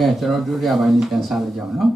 ကဲကျွန်တော်ဒုတိယပိုင်းလေးပြန်စားလိုက်ကြအောင်နော်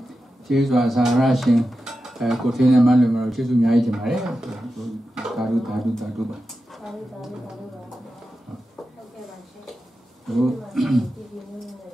ကျေးဇူးအစာရရှင်အဲကိုထင်းနဲ့မလို့မလို့ကျေးဇူးအများကြီးတင်ပါတယ်သာဓုသာဓုသာဓုပါပါလိပါလိပါလိပါဟုတ်ကဲ့ပါရှင်ဟို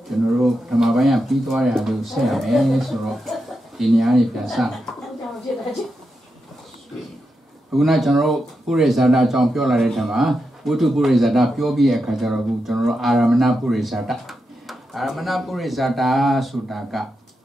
ကျွန်တော်တို့ဓမ္မပိုင်းကပြီးသွားတဲ့အားလို့ဆက်ရမယ်ဆိုတော့ဒီနေရာနေပြန်စားဖြစ်တာချင်းအခုနကျွန်တော်တို့ပုရိဇာတအကြောင်းပြောလာတဲ့ဓမ္မဝတ္ထုပုရိဇာတပြောပြီးတဲ့အခါကျတော့အခုကျွန်တော်တို့အာရမဏပုရိဇာတ အာရမဏပုရိဇာတဆိုတာက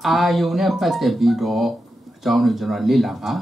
အာယုန်နဲ့ပတ်သက်ပြီးတော့အကြောင်းကိုကျွန်တော်လေ့လာပါ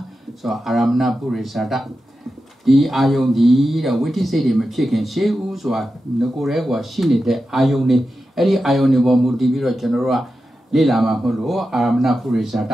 ဆိုတော့အာရမဏပုရိဇာတဒီအာယုန်ဒီတဲ့ဝိသိစိတ်တွေမဖြစ်ခင်ရှေးဦးဆိုတာငကိုယ်ရဲကရှိနေတဲ့အာယုန်တွေအဲ့ဒီအာယုန်တွေပေါ်မူတည်ပြီးတော့ကျွန်တော်တို့ကလေ့လာမှာမဟုတ်လို့အာရမဏပုရိဇာတ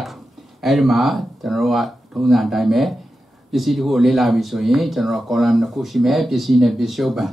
အဲ့ဒီမှာကျွန်တော်တို့ကထုံးစံအတိုင်းပဲပစ္စည်းတစ်ခုကိုလေ့လာပြီဆိုရင်ကျွန်တော် column တစ်ခုရှိမယ်ပစ္စည်းနဲ့ပစ္စယုပ္ပံ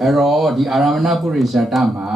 အဲ့တော့ဒီအာရမဏပုရိဇာတမှာ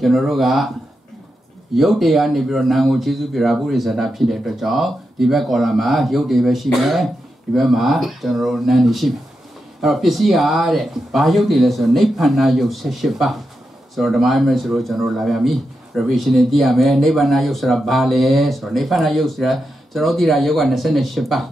ကျွန်တော်တို့ကရုပ်တွေကနေပြီးတော့နာမ်ကိုကျေစုပြရာပုရိဇာတဖြစ်တဲ့အတွက်ကြောင့်ဒီဘက် column မှာရုပ်တွေပဲရှိမယ်ဒီဘက်မှာကျွန်တော်တို့နာမ်တွေရှိမယ်အဲ့တော့ပစ္စည်းကတဲ့ဘာရုပ်တွေလဲဆိုတော့နိဗ္ဗာန်ရုပ်18ပါးဆိုတော့ဓမ္မမဲဆိုတော့ကျွန်တော်တို့လာပြန်ပြီ revision နဲ့သိရမယ်နိဗ္ဗာန်ရုပ်ဆိုတာဘာလဲဆိုတော့နိဗ္ဗာန်ရုပ်ဆိုတာကျွန်တော်တို့သိတာရုပ်က28ပါး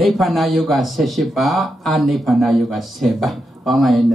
နိဗ္ဗာန်ယုတ်က18ပါးအနိဗ္ဗာန်ယုတ်က10ပါးပေါင်းလိုက်ရင်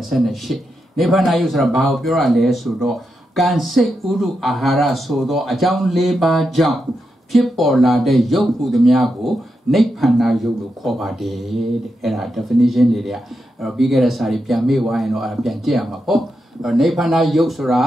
28နိဗ္ဗာန်ယုတ်ဆိုတာဘာကိုပြောရလဲဆိုတော့ ကံစိတ်ဥဒုအာဟာရဆိုသောအကြောင်း၄ပါးကြောင့်ဖြစ်ပေါ်လာတဲ့ယုတ်ဟူသည်များကိုနိဗ္ဗာန်ယုတ်လို့ခေါ်ပါတယ်တဲ့အဲ့ဒါ definition တွေတွေကအဲ့တော့ပြီးခဲ့တဲ့စာတွေပြန်မေ့သွားရင်တော့အဲ့ဒါပြန်ကြည့်ရမှာပေါ့အဲ့တော့နိဗ္ဗာန်ယုတ်ဆိုတာ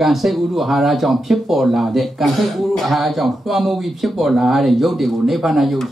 ကံစိတ်ဥဒုအာဟာရကြောင့်ဖြစ်ပေါ်လာတဲ့ကံစိတ်ဥဒုအာဟာရကြောင့်လွှမ်းမိုးပြီးဖြစ်ပေါ်လာတဲ့ယုတ်တွေကိုနိဗ္ဗာန်ယုတ်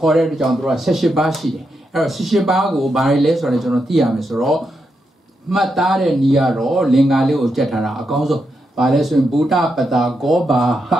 ခေါ်တဲ့အတွက်ကြောင့်သူက18ပါးရှိတယ်အဲ့တော့18ပါးကိုဘာတွေလဲဆိုတော့ကျွန်တော်သိရမယ်ဆိုတော့ မှတ်သားတဲ့နေရာတော့လင်္ကာလေးကိုကြက်ထားတာအကောင်းဆုံးဘာလဲဆိုရင်ဗုဒ္ဓပတာကောဘာဟ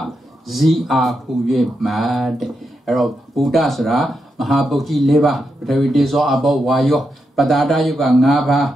ဇီအာဖူ၍မတ်တဲ့အဲ့တော့ဗုဒ္ဓဆိုတာမဟာပုဂ္ဂိ၄ပါးပထဝီတေဇောအဘောဝါယောပတာတယုက၅ပါး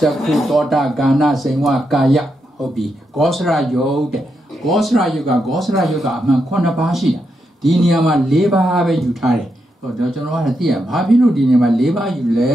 သက္ခုတောတာကာနစိန်ဝကာယဟုတ်ပြီဂောစရယုတ်တဲ့ဂောစရယုကဂောစရယုကအမှန်9ပါးရှိတာဒီနေရာမှာ၄ပါးပဲယူထားတယ်ဟောတော့ကျွန်တော်ကသိရဘာဖြစ်လို့ဒီနေရာမှာ၄ပါးယူလဲ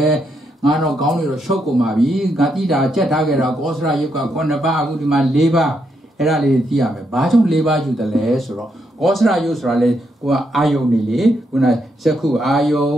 ငါတော့ကောင်းနေတော့ရှုပ်ကုန်ပါပြီငါတိတာကြက်ထားခဲ့တာကောစရယုတ်က9ပါးအခုဒီမှာ၄ပါးအဲ့ဒါလေးသိရမယ်ဘာကြောင့်၄ပါးယူတယ်လဲဆိုတော့ကောစရယုတ်ဆိုတာလေကိုကအာယုံနေလေခုနစက္ခုအာယုံ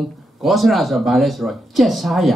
ကောစရဆိုတာဘာလဲဆိုတော့ကြက်စားရ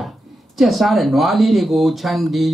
ကြက်စားတဲ့နွားလေးတွေကိုခြံဒီ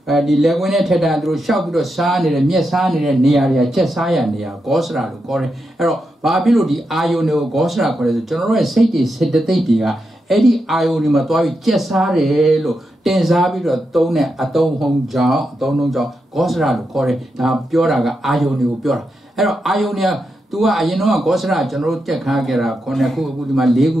အဲဒီလက်ဝင်းနဲ့ထက်တာသူတို့ရှောက်ပြီးတော့စားနေတဲ့မျက်စားနေတဲ့နေရာတွေကချက်စားရနေရာဂောစရာလို့ခေါ်တယ်အဲ့တော့ဘာဖြစ်လို့ဒီအာယုန်တွေကိုဂောစရာခေါ်လဲဆိုကျွန်တော်တို့ရဲ့စိတ်တွေစေတသိက်တွေက အဲ့ဒီအာယုန်တွေမှာတွားပြီးချက်စားတယ်လို့တင်စားပြီးတော့သုံးတဲ့အတုံးဟုံကြောင့်အတုံးလုံးကြောင့်ဂောစရာလို့ခေါ်တယ်ဒါပြောတာကအာယုန်တွေကိုပြောတာအဲ့တော့အာယုန်တွေကသူကအရင်တော့ဂောစရာကျွန်တော်တို့တက်ခါခဲ့တာခုနှစ်ခုအခုဒီမှာ၄ခု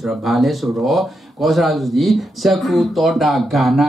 ဆိုတော့ဘာလဲဆိုတော့ဂောစရာဆိုဒီစက္ခုတောတာဂာန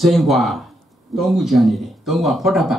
စိန်ခွာသုံးခုကျန်နေတယ်သုံးခုကဖောတ္တပ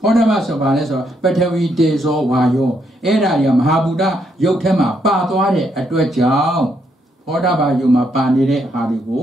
ဖောတ္တပဆိုပါလဲဆိုတော့ပထဝီတေဇောဝါယောအဲ့ဒါတွေကမဟာဗုဒ္ဓရုပ်ထဲမှာပါသွားတဲ့အတွက်ကြောင့် ဖောတ္တပယုံမှာပါနေတဲ့ဟာတွေကို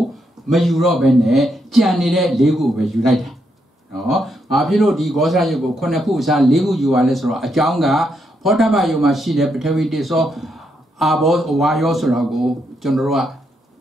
မယူတော့ဘဲနဲ့ကြံနေတဲ့၄ခုပဲယူလိုက်တာနော်။ဘာဖြစ်လို့ဒီဂောစရယုတ်ကိုခုနှစ်ခုအစား၄ခုယူရလဲဆိုတော့အကြောင်းကဖောတ္တပယုံမှာရှိတဲ့ပထဝီတေဇောအာဘောဝါယောဆိုတာကိုကျွန်တော်တို့က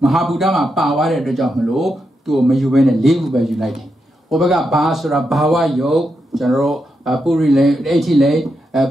မဟာဗုဒ္ဓမှာပါသွားတဲ့အတွက်ကြောင့်မလို့သူ့ကိုမယူဘဲနဲ့၄ခုပဲယူလိုက်တယ်ဟိုဘက်ကဘာဆိုတာဘာဝယုတ်ကျွန်တော်တို့ပုရိလေအဋ္ဌိလေ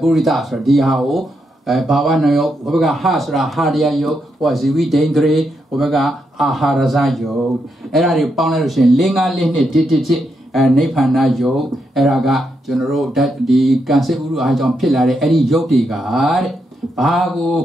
ပုရိသဆိုတာဒီဟာကို အဲဘာဝနယုတ်ဟိုဘက်ကဟဆိုတာဟာရယယုတ်ဟိုဇီဝိဒိန္ဒရေဟိုဘက်ကအာဟာရဇယုတ်အဲ့ဒါတွေပေါင်းလိုက်လို့ရှိရင်လင်္ကာလင်းနှစ်တစ်တစ်တစ်အဲနိဗ္ဗာန်ယုတ်အဲ့ဒါကကျွန်တော်တို့ဒီကံစစ်ဥရုအားကြောင့်ဖြစ်လာတဲ့အဲ့ဒီယုတ်တွေကတဲ့ဘာကို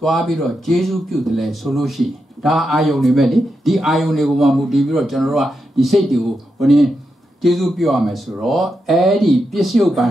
သွားပြီးတော့ဂျေစုပြုတ်တယ်လဲဆိုလို့ရှိရင်ဒါအာယုန်တွေပဲလေဒီအာယုန်တွေကိုမှမူတည်ပြီးတော့ကျွန်တော်တို့ကဒီစိတ်တွေကိုဟိုနည်းကျေးဇူးပြောရမယ်ဆိုတော့အဲ့ဒီပစ္စယုတ်ပံ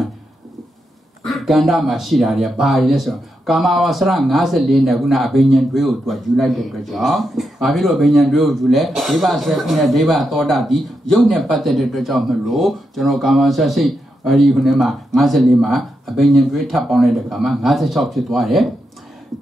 ကန္ဓာမှာရှိတာတွေဘာတွေလဲဆိုတော့ ကာမဝါစရ54နဲ့ခုနအဘိညာဉ်တွေးကိုသူကယူလိုက်တဲ့အတွက်ကြောင့်ဘာဖြစ်လို့အဘိညာဉ်တွေးကိုယူလဲဒိဗဆေခုနဲ့ဒိဗသောတာဒီရုပ်နဲ့ပတ်သက်တဲ့အတွက်ကြောင့်မလို့ကျွန်တော်ကာမဆက်စိတ်အဲဒီခုနဲ့မှာ54မှာအဘိညာဉ်တွေးထပ်ပေါင်းလိုက်တဲ့အခါမှာ56ဖြစ်သွားတယ်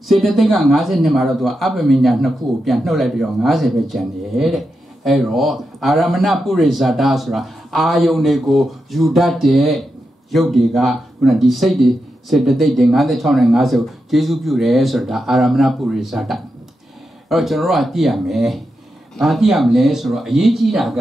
စေတသိက်က52မှာတော့သူကအပ္ပမညာနှစ်ခုကိုပြန်နှုတ်လိုက်ပြီးတော့50ပဲကျန်တယ်တဲ့အဲ့တော့အာရမဏပုရိဇာတာဆိုတာအာယုန်တွေကိုယူတတ်တဲ့ရုပ်တွေကခုနဒီစိတ်တွေ စေတသိက်တွေ56နဲ့50ကျေစုပြုတယ်ဆိုတာအာရမဏပုရိဇာတာအဲ့တော့ကျွန်တော်တို့ကသိရမယ်ဘာသိရမလဲဆိုတော့အရေးကြီးတာက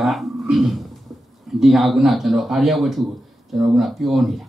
ဒီဟာကကျွန်တော်အာရယဝတ္ထုကိုကျွန်တော်ကပြောနေတာ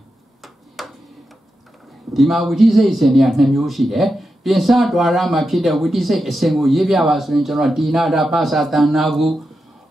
ဒီမှာဝိတိစိတ်အစဉ်တွေကနှစ်မျိုးရှိတယ်ပြင်စဒွါရမှာဖြစ်တဲ့ဝိတိစိတ်အစဉ်ကိုရေးပြပါဆိုရင်ကျွန်တော်ဒီနာတာပါစာတန်နာဟု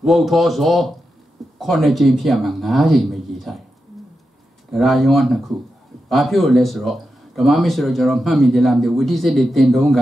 ဝုတ်သောဇောခုနှစ်ကြိမ်ဖြစ်မှာ၅ကြိမ်ပဲရေးထားတယ်ဒါရာယုံကနှစ်ခု ဘာဖြစ်လို့လဲဆိုတော့ဓမ္မမစ်ဆိုတော့ကျွန်တော်မှတ်မိတယ်လားမသိဘူးဝိတိစိတ်တွေတင်တုံးက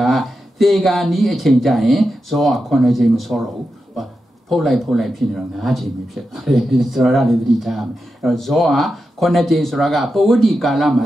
သေဂာနီးအချိန်ကြရင်ဇောကခုနှစ်ကြိမ်မစောတော့ဘူးဟောဖုတ်လိုက်ဖုတ်လိုက်ဖြစ်နေတော့၅ချိန်ပဲဖြစ်တယ်ဆိုတော့လည်းသတိထားရမယ်အဲ့တော့ဇောကခုနှစ်ချိန်ဆိုတာကပဝတ္တိကာလမှာ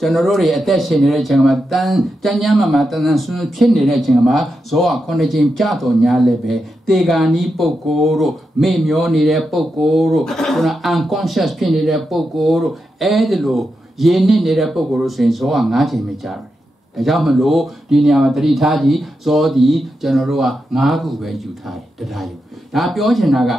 ကျွန်တော်တို့တွေအသက်ရှင်နေတဲ့အချိန်မှာတန်ကြမ်းကြမ်းမှမှတန်တန်ဆွန်းဖြစ်နေတဲ့အချိန်မှာဇောကခုနှစ်ချိန်ကြတော့ညာလည်းပဲတေဂာနီးပုဂ္ဂိုလ်တို့မေ့မျောနေတဲ့ပုဂ္ဂိုလ်တို့ကျွန်တော် unconscious ဖြစ်နေတဲ့ပုဂ္ဂိုလ်တို့အဲဒီလို ရင်းနစ်နေတဲ့ပုဂ္ဂိုလ်တို့ဆိုရင်ဇောက၅ချိန်ပဲကြာတယ်ဒါကြောင့်မလို့ဒီနေရာမှာတတိထားကြည့်ဇောဒီကျွန်တော်တို့က၅ခုပဲယူထားတယ်တရားယူဒါပြောချင်တာက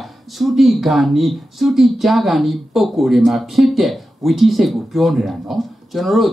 သုတိဂာနီသုတိကြာဂာနီပုံကိုယ်တွေမှာဖြစ်တဲ့ဝိသိစိတ်ကိုပြောနေတာနော်ကျွန်တော်တို့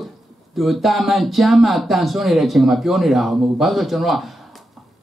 ဒီတာမန်ကျမ်းမှာတန်ဆွမ်းနေတဲ့အချိန်မှာပြောနေတာမဟုတ်ဘူးဘာလို့ဆိုကျွန်တော်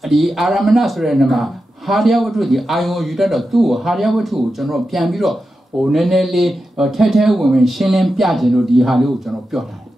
ကဒီအာရမဏဆိုတဲ့နေရာမှာဟာရယဝတ္ထုဒီအာယုံယူတတ်တော့သူ့ကိုဟာရယဝတ္ထုကိုကျွန်တော်ပြန်ပြီးတော့ ဟိုနည်းနည်းလေးထဲထဲဝင်ဝင်ရှင်းလင်းပြခြင်းလို့ဒီဟာလေးကိုကျွန်တော်ပြောတာအဲ့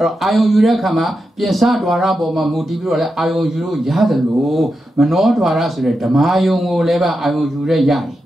တော့အာယုံယူတဲ့အခါမှာပြင်စဒွါရပေါ်မှာမူတည်ပြီးတော့လည်းအာယုံယူလို့ရတယ်လို့မနောဒွါရဆိုတဲ့ဓမ္မယုံကိုလည်းပဲအာယုံယူတဲ့ရတယ်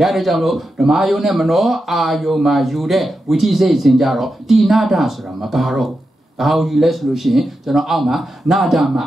ရတဲ့ကြောင့်လို့ဓမ္မယုံနဲ့မနောအာယုံမှာယူတဲ့ဝိသိစိတ်စင်ကြတော့တိနာဒဆိုတာမပါတော့ဘာကိုယူလဲဆိုလို့ရှိရင်ကျွန်တော်အောက်မှာနာဒမ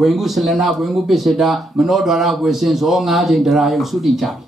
ဝင်ကုစလနာဝင်ကုပစ္စဒမနောဒွါရဝေစင်ဇော၅ချိန်တရားယုံသုတိကြပြီ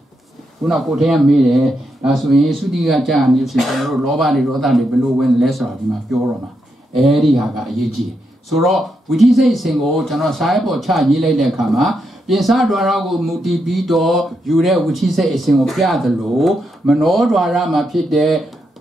ခုနကိုထင်းကမေးတယ်ဒါဆိုရင်သုတိကကြာနေဆိုကျွန်တော်တို့လောဘတွေဒေါသတွေဘယ်လိုဝင်လဲဆိုတာဒီမှာပြောတော့မှာအဲဒီဟာကအရေးကြီးတယ်ဆိုတော့ဝိသိစိတ်အစဉ်ကိုကျွန်တော်စာရေးပေါ်ချရေးလိုက်တဲ့အခါမှာပြင်စဒွါရကိုမူတည်ပြီးတော့ယူတဲ့ဝိသိစိတ်အစဉ်ကိုပြသလိုမနောဒွါရမှာဖြစ်တဲ့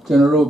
ကျွန်တော်တို့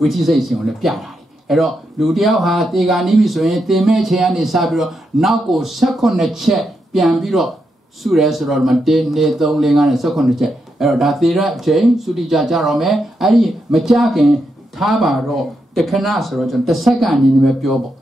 ဝိသိစိတ်အစဉ်ကိုလည်းပြတာအဲ့တော့လူတယောက်ဟာတေဂာနီးပြီဆိုရင်တင်မဲ့ချိန်ကနေစပြီးတော့နောက်ကို16ချက်ပြန်ပြီးတော့ စုရဲဆိုတော့မှ1 2 3 4 5နဲ့16ချက်အဲ့တော့ဒါသေတဲ့အချိန်စုတိကြကြတော့မယ်အဲ့ဒီမကြခင်ထားပါတော့တခဏဆိုတော့ကျွန်တော်တစ်စက္ကန့်အနေနဲ့ပဲပြောပေါ့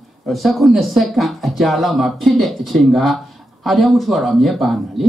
16စက္ကန့်အကြာလောက်မှာဖြစ်တဲ့အချိန်ကအာရဝတ္ထုကတော့မြဲပါနာလေ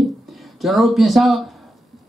ကျွန်တော်တို့ပြင်စား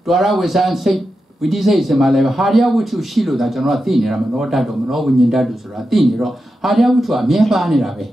ဒွါရဝိဆန်စိတ်ဝိတိစိတ်စင်မှာလည်းဟာရဝတ္ထုရှိလို့ဒါကျွန်တော်ကသိနေတာမနောတတ်တော့မနောဝိညာဉ်တတ်တို့ဆိုတာသိနေတော့ဟာရဝတ္ထုကအမြဲပါနေတာပဲ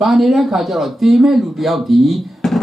ပါနေတဲ့အခါကျတော့တေမဲ့လူတယောက်ဒီ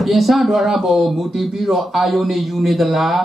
ပြင်စားဒွါရဘောမူတည်ပြီးတော့အာယုန်နေယူနေသလား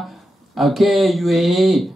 အကဲ၍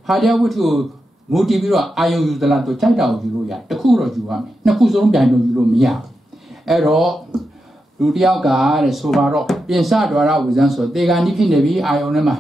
ဟာရဝတ္ထုမူတည်ပြီးတော့အာယုံယူသလားတော့ကြိုက်တာကိုယူလို့ရတခုတော့ယူရမယ်နှစ်ခုစလုံးပြန်လို့ယူလို့မရဘူးအဲ့တော့လူတယောက်ကတဲ့ဆိုပါတော့ပြင်စဒွါရဝိဇန်းဆိုတေဂာနိဖြစ်နေပြီအာယုံထဲမှာ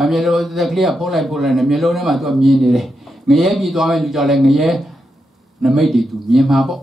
အမျက်လုံးသက်ကလေးကဖုတ်လိုက်ဖုတ်လိုက်နေမျက်လုံးထဲမှာသူကမြင်နေတယ်ငရဲပြီးသွားမဲ့လူကြောင့်လည်းငရဲနမိတ်တွေသူမြင်မှာပေါ့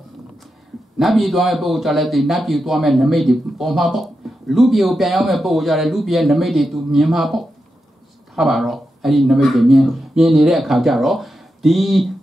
နတ်ပြည်သွားမဲ့ပုံကြောင့်လည်းဒီနတ်ပြည်သွားမဲ့နမိတ်တွေပေါ်မှာပေါ့ လူပြည်ကိုပြန်ရောက်မဲ့ပုံကြောင့်လည်းလူပြည်ရဲ့နမိတ်တွေသူမြင်မှာပေါ့ထားပါတော့အဲ့ဒီနမိတ်တွေမြင်မြင်နေတဲ့အခါကျတော့ဒီ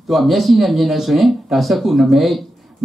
သူကမျက်စိနဲ့မြင်နေဆိုရင်ဒါစက္ခုနမိတ်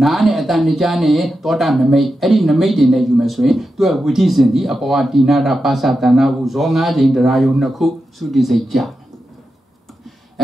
နားနဲ့အတန်နေကြနဲ့သောတာနမိတ်အဲ့ဒီနမိတ်တွေနဲ့ယူမယ်ဆိုရင်သူကဝိသိစဉ်ဒီအပေါ်ကတိနာတာပါစတနာဟုဇော၅ချိန်တရားယုံနှစ်ခုသုတိစိတ်ကြ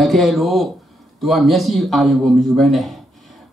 အကယ်လို့သူကမျက်စိအာယုံကိုမယူဘဲနဲ့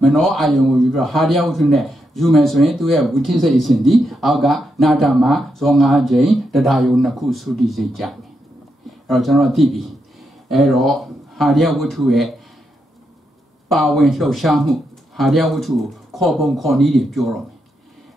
မနောအာယုံကိုယူပြီးတော့ဟာရယဝတ္ထုနဲ့ ယူမယ်ဆိုရင်သူရဲ့ဝိသိစိတ်အစဉ်ဒီအောက်ကနာတာမှာဇော၅ချိန်တရားယုံနှစ်ခုသုတိစိတ်ကြမယ်အဲ့တော့ကျွန်တော်သိပြီအဲ့တော့ဟာရဝတ္ထုရဲ့ပါဝင်လှုပ်ရှားမှုဟာရဝတ္ထုကိုခေါ်ပုံခေါ်နည်းတွေပြောတော့မ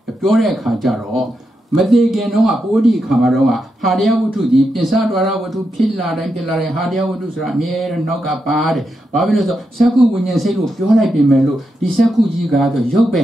ယ်ပြောတဲ့အခါကျတော့မသေးခင်တော့ကပိုးဒီခါမှာတော့ကဟာရဝတ္ထုဒီပြင်စဒွါရဝတ္ထုဖြစ်လာတိုင်းဖြစ်လာတိုင်းဟာရဝတ္ထုဆိုတာအမြဲတမ်းနောက်ကပါတယ်ဘာဖြစ်လို့ဆိုစက္ခုဝိညာဉ်စိတ်လို့ပြောလိုက်ပြင်မယ်လို့ဒီစက္ခုကြီးကတော့ရုပ်ပဲ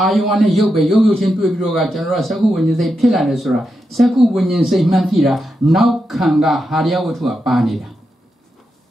အာယုံနဲ့ရုပ်ပဲရုပ်ရုပ်ချင်းတွေ့ပြီးတော့ကကျွန်တော်ကစက္ခုဝိညာဉ်စိတ်ဖြစ်လာတယ်ဆိုတာစက္ခုဝိညာဉ်စိတ်မှန်းသိတာနောက်ခံကဟာရဝတ္ထုကပါနေတာ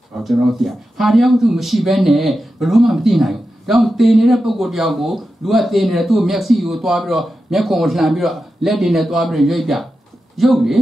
ဟောကျွန်တော်သိရဟာရဝတ္ထုမရှိဘဲနဲ့ဘလို့မှမသိနိုင်ဘူး။တော့တင်နေတဲ့ပုံကိုတယောက်ကိုလူကတင်နေတဲ့သူ့မျက်စိကိုသွားပြီးတော့မျက်ခုံကိုလှန်ပြီးတော့လက်တွေနဲ့သွားပြီးတော့ရွိတ်ပြ။ရုပ်လေ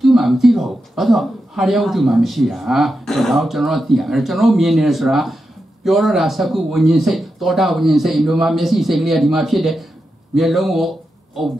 သူ့မှာမသိတော့ဘူး။ဘာလို့ဟာရယဝတ္ထုမှာမရှိတာ။ဒါတော့ကျွန်တော်သိရမယ်။ကျွန်တော်မြင်နေတယ်ဆိုတာပြောတော့တာစကုဝิญဉ်စိတ် သောတာဝิญဉ်စိတ်အမျိုးမှာမျက်စိစိတ်ကလေးကဒီမှာဖြစ်တဲ့မျက်လုံးကို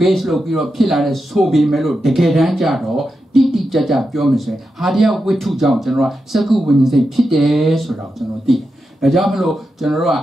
base လုပ်ပြီးတော့ဖြစ်လာတဲ့ဆိုပေမဲ့လို့တကယ်တမ်းကျတော့တိတိကျကျပြောမယ်ဆိုရင်ဟာတရားဝိထုကြောင့်ကျွန်တော်ကစကုဝิญဉ်စိတ်ဖြစ်တယ်ဆိုတော့ကျွန်တော်သိတယ်။ဒါကြောင့်မလို့ကျွန်တော်တို့က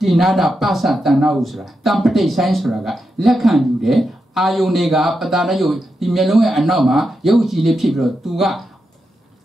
တိနာတာပသတဏ္ဍဟုဆိုတာတံပတိတ်ဆိုင်ဆိုတာကလက်ခံယူတယ်အာယုန်တွေကပတာရယုတ်ဒီမျက်လုံးရဲ့အနောက်မှာရုပ်ကြည်လေးဖြစ်ပြီးတော့သူက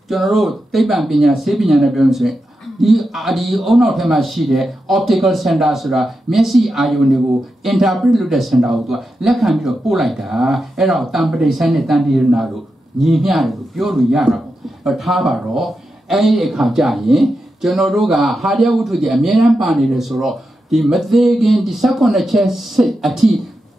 ကျွန်တော်တို့သိပ္ပံပညာဆေးပညာနဲ့ပြောလို့ဆိုရင် ဒီအာဒီအုံနောက်ထဲမှာရှိတဲ့ optical center ဆိုတာမျက်စိအာရုံတွေကို interpret လုပ်တဲ့ center ကိုသူကလက်ခံပြီးတော့ပို့လိုက်တာအဲ့တော့တံပတိဆန်းနဲ့တန်တီရနာလို့ညီမျှတယ်လို့ပြောလို့ရတာပေါ့အဲ့ထားပါတော့အဲ့ဒီအခါကျရင်ကျွန်တော်တို့ကဟာရဝတ္ထုကြီးအများအားပါနေတယ်ဆိုတော့ဒီမသေးခင်ဒီ16ချက်စိတ်အထိ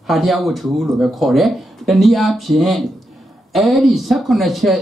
ဟာရဝတ္ထုလို့ပဲခေါ်တယ်တနည်းအားဖြင့်အဲ့ဒီ16ချက်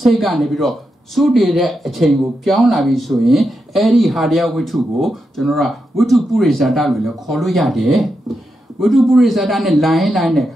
စိတ်ကနေပြီးတော့ စုတည်တဲ့အချိန်ကိုပြောင်းလာပြီဆိုရင်အဲ့ဒီဟာရဝတ္ထုကိုကျွန်တော်တို့ကဝတ္ထုပုရိသတာလို့လည်းခေါ်လို့ရတယ်ဝတ္ထုပုရိသတာနဲ့ line line နဲ့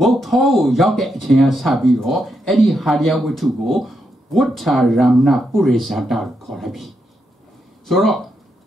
ဘုတ်ထောကိုရောက်တဲ့အချိန်ကစပြီးတော့အဲ့ဒီဟာရဝတ္ထုကိုဝဋ္ဌာရမဏပုရိသတာလို့ခေါ်လိုက်ပြီဆိုတော့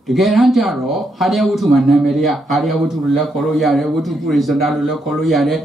တကယ်တမ်းကျတော့ဟာရဝတ္ထုမှာနာမည်တွေကဟာရဝတ္ထုလို့လည်းခေါ်လို့ရတယ်ဝတ္ထုပုရိသတာလို့လည်းခေါ်လို့ရတယ်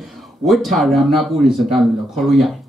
ဝဋ္ဌာရမဏပုရိသတာလို့လည်းခေါ်လို့ရတယ်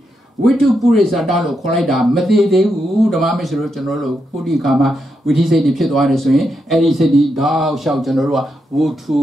ဝိတုပုရိသတာလို့ခေါ်လိုက်တာမသေးသေးဘူးဓမ္မမရှိလို့ကျွန်တော်တို့ဖုတိခါမှာဝိသိစိတ်တွေဖြစ်သွားတယ်ဆိုရင်အဲ့ဒီစိတ်တွေတောက်လျှောက်ကျွန်တော်တို့ကဝုထု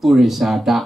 ပုရိသတာ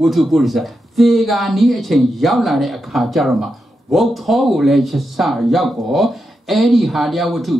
ဝုထုပုရိသသေဂာနီးအချိန်ရောက်လာတဲ့အခါကျတော့မှဝုတ်သောကိုလည်းစရောက်တော့အဲ့ဒီဟာတရားဝတ္ထု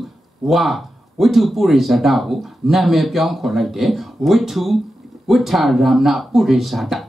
ဝါဝိတုပုရိသတာကိုနာမည်ပြောင်းခေါ်လိုက်တယ်ဝိတုဝိထာရမဏပုရိသတာ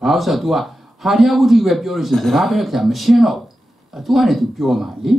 ဘာလို့ဆိုတော့ तू က ဟာရဝတ္ထုပဲပြောလို့ရှိရင်စကားပဲခါမရှင်းတော့ဘူးသူကလည်းသူပြောမှာလေ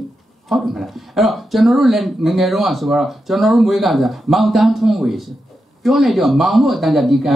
ဟုတ်တယ်မလားအဲ့တော့ကျွန်တော်တို့လည်းငငယ်တုန်းကဆိုတော့ကျွန်တော်တို့မွေးကစားမောင်တန်းထွန်းဝေဆိုပြောလိုက်တော့မောင်တို့အတန်းကြဒီက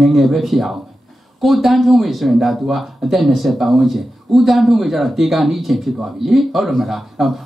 ငငယ်ပဲဖြစ်အောင်ကိုတန်းထွန်းဝေဆိုရင်ဒါ तू ကအသက်20ပတ်ဝန်းကျင်ဦးတန်းထွန်းဝေကျတော့တေကာနီးချင်းဖြစ်သွားပြီလေဟုတ်တယ်မလား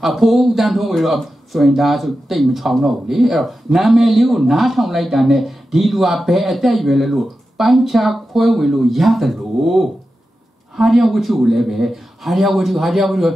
အဖိုးဦးတန်းထွန်းဝေတော့ဆိုရင်ဒါဆိုတိတ်မချောင်တော့ဘူးလေအဲ့တော့နာမည်လေးကိုနားထောင်လိုက်တာနဲ့ဒီလူဟာဘယ်အသက်ရွယ်လဲလို့ပိုင်းခြားခွဲဝေလို့ရတယ်လို့ ဟာရဝတ္ထုကိုလည်းပဲဟာရဝတ္ထုဟာရဝတ္ထု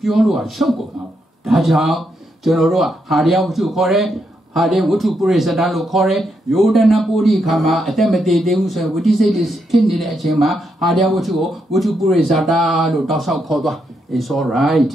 ပြောလို့ကရှုပ်ကုန်မှာဒါကြောင့်ကျွန်တော်တို့ကဟာရဝတ္ထုခေါ်တဲ့ဟာတဲ့ဝတ္ထုပုရိသတာလို့ခေါ်တဲ့ယောဒနာပုရိခါမှာအတက်မသေးသေးဘူးဆိုဝိတိစိတ်ဖြစ်နေတဲ့အချိန်မှာဟာတဲ့ဝတ္ထုကိုဝတ္ထုပုရိသတာလို့တောက်လျှောက်ခေါ်သွား it's all right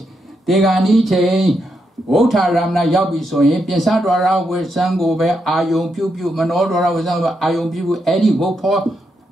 တေဂာနီချိန်ဝဋ္ဌာရမဏရောက်ပြီဆိုရင်ပြင်စတော်ရဝိသံကိုပဲအာယုံပြုတ်ပြုတ်မနောတော်ရဝိသံကိုအာယုံပြုတ်ပြုတ်အဲ့ဒီဝုတ်ဖို့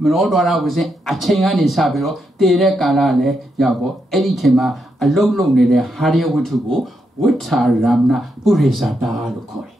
မနောဒွါရဝစဉ်အချိန်ကနေစပြီးတော့တည်တဲ့ကာလလည်းရောက်ပေါ့အဲ့ဒီချိန်မှာအလုတ်လုံနေတဲ့ဟာရဝတ္ထုကိုဝိထာရမဏပုရိသတာလို့ခေါ်တယ်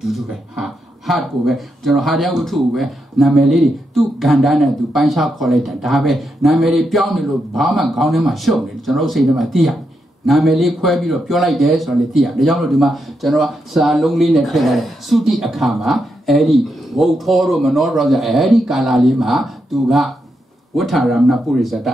ဒူးဒူးပဲဟာဟာကိုပဲကျွန်တော်ဟာရဝတ္ထုကိုပဲနာမည်လေးတွေသူ့ဂန္ဓာနဲ့သူပိုင်းခြားခေါ်လိုက်တာဒါပဲနာမည်လေးပြောင်းနေလို့ဘာမှခေါင်းထဲမှာရှုပ်နေတယ်ကျွန်တော်စိတ်ထဲမှာသိရတယ်နာမည်လေးခွဲပြီးတော့ပြောလိုက်တယ်ဆိုတော့လေသိရဒါကြောင့်လို့ဒီမှာကျွန်တော်ကစာလုံးလေးနဲ့ထည့်ထားတယ်သုတိအခါမှာအဲ့ဒီ ဝုတ်ထောတို့မနောရောဆိုအဲ့ဒီကာလာလေးမှာသူကဝဋ္ဌာရမဏပုရိသတ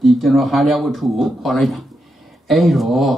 ဒီကျွန်တော်ဟာရဝတ္ထုကိုခေါ်လိုက်တာအဲ့တော့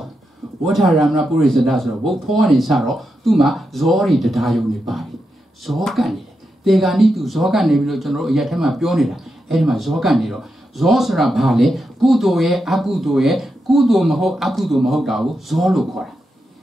ဝဋ္ဌာရမဏပုရိသတဆိုတော့ဝုတ်ထောကနေစတော့သူ့မှာဇောတွေတရားယုံနေပါတယ်ဇောကတ်နေတယ်တေဂာနိသူဇောကတ်နေပြီးတော့ကျွန်တော်တို့အရက်ထဲမှာပြောနေတာအဲ့ဒီမှာဇောကတ်နေတော့ဇောဆိုတာဘာလဲကုသိုလ်ရဲ့အကုသိုလ်ရဲ့ကုသိုလ်မဟုတ်အကုသိုလ်မဟုတ်တာကိုဇောလို့ခေါ်တာ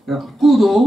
အဲ့တော့ကုသိုလ်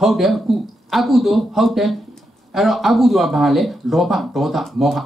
ဟုတ်တယ်ကုအကုသိုလ်ဟုတ်တယ် အဲ့တော့အကုသိုလ်ကဘာလဲလောဘဒေါသမောဟ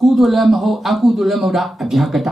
ကုသိုလ်လည်းမဟုတ်အကုသိုလ်လည်းမဟုတ်တာအဗျာကတ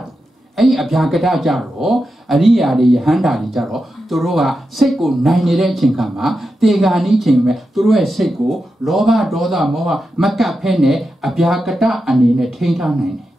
အဲ့ဒီအဗျာကတကြတော့အရိယာတွေယဟန္တာတွေကြတော့သူတို့ကစိတ်ကိုနိုင်နေတဲ့အချိန်ခါမှာတေဂာနိချိန်ပဲသူတို့ရဲ့စိတ်ကိုလောဘဒေါသမောဟမကပ်ဖဲနဲ့အဗျာကတအနေနဲ့ထိန်းထားနိုင်တယ်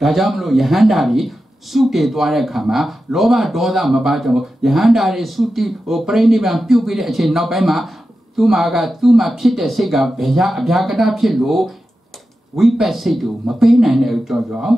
ဒါကြောင့်မလို့ယဟန္တာတွေစုတည်သွားတဲ့အခါမှာလောဘဒေါသမပါကြောင့်ယဟန္တာတွေစုတည်ဟိုပြိဋိဘံပြုတ်ပြီးတဲ့အချိန်နောက်ပိုင်းမှာ သူ့မှာကသူ့မှာဖြစ်တဲ့စိတ်ကဘယ်ရအဗျာကတဖြစ်လို့ဝိပက်စိတ်ကိုမပေးနိုင်တဲ့ကြောင့်ကြောင့်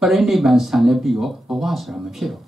ပရိနိဗ္ဗာန်ဆံလက်ပြီးတော့ဘဝဆိုတာမဖြစ်တော့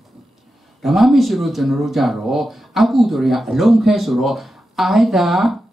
ဓမ္မမရှိလို့ကျွန်တော်တို့ကြတော့အကုသိုလ်တွေကအလုံးခဲဆိုတော့အာယတာ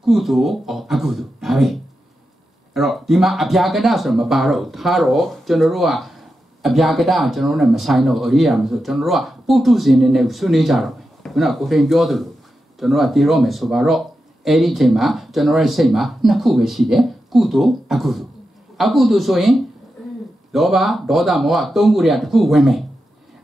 ကုသိုလ်အော်အကုသိုလ်ဒါပဲအဲ့တော့ဒီမှာအဗျာကတဆိုတော့မပါတော့ထားတော့ကျွန်တော်တို့ကအဗျာကတကကျွန်တော်တို့နဲ့မဆိုင်တော့အရိယာမဆိုကျွန်တော်တို့ကပုထုဇဉ်နဲ့နဲ့ဆွေးနွေးကြတော့ခုနကကိုထိန်ပြောသလိုကျွန်တော်ကတည်တော့မယ်ဆိုပါတော့ အဲ့ဒီချိန်မှာကျွန်တော်ရဲ့စိတ်မှာနှစ်ခုပဲရှိတယ်ကုသိုလ်အကုသိုလ်အကုသိုလ်ဆိုရင်လောဘဒေါသမောဟသုံးခုတွေကတစ်ခုဝင်မယ်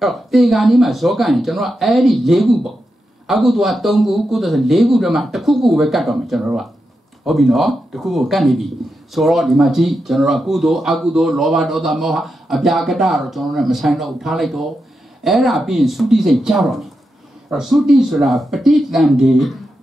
အဲ့တော့တေဂာနီးမှာဇောကရင်ကျွန်တော်ကအဲ့ဒီ၄ခုပေါ့အကုသိုလ်က၃ခုကုသိုလ်ဆို၄ခုတည်းမှာတစ်ခုခုပဲကတ်တော့မယ်ကျွန်တော်တို့ကဟုတ်ပြီနော်တခုကိုကတ်နေပြီဆိုတော့ဒီမှာကြည့်ကျွန်တော်ကကုသိုလ်အကုသိုလ်လောဘဒေါသမောဟအပြာကတတော့ကျွန်တော်တို့မဆိုင်တော့ထားလိုက်တော့အဲ့ဒါပြီးရင်သုတိစိတ်ကြတော့တယ်အဲ့တော့သုတိဆိုတာပဋိသန္ဓေ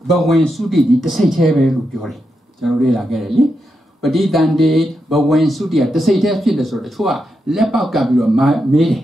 ဘဝင်သုတိဒီတစ်စိတ်သေးပဲလို့ပြောတယ်ကျွန်တော်လေ့လာခဲ့တယ်လေပဋိသန္ဓေဘဝင်သုတိကတစ်စိတ်သေးဖြစ်တယ်ဆိုတော့တချို့ကလက်ပေါက်ကပ်ပြီးတော့မေးတယ်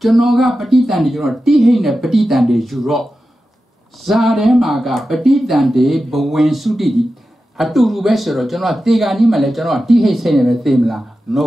ကျွန်တော်ကပဋိသန္ဓေကျွန်တော်တိဟိတ်နဲ့ပဋိသန္ဓေယူတော့ဇာထဲမှာကပဋိတန်တေဘဝင်စုတိတိအတူတူပဲဆိုတော့ကျွန်တော်တေဂာနီးမှာလည်းကျွန်တော်တိဟိတ်စိတ်နဲ့ပဲသိမလား no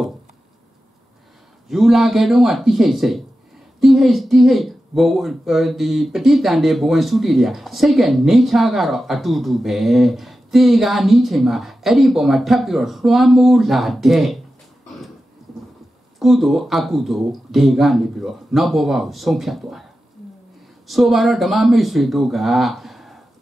ယူလာခဲ့တော့ကတိဟိတ်စိတ်တိဟိတ်တိဟိတ် ဘဝဒီပဋိတန်တေဘဝင်စုတိတွေကစိတ်ကနေချာကတော့အတူတူပဲတေဂာနီးချိန်မှာအဲ့ဒီပုံမှာထပ်ပြီးတော့လွှမ်းမိုးလာတဲ့ကုသိုလ်အကုသိုလ်တွေကနေပြီးတော့နောက်ဘဝကိုဆုံးဖြတ်သွားတာဆိုပါတော့ဓမ္မမိတ်ဆွေတို့က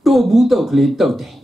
တို့ဘူးတုတ်ကလေးတုတ်တယ်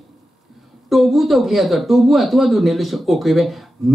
တိုဘူးတုတ်ကလေးကတော့တိုဘူးကသူ့အတူနေလို့ရှိရင် okay ပဲ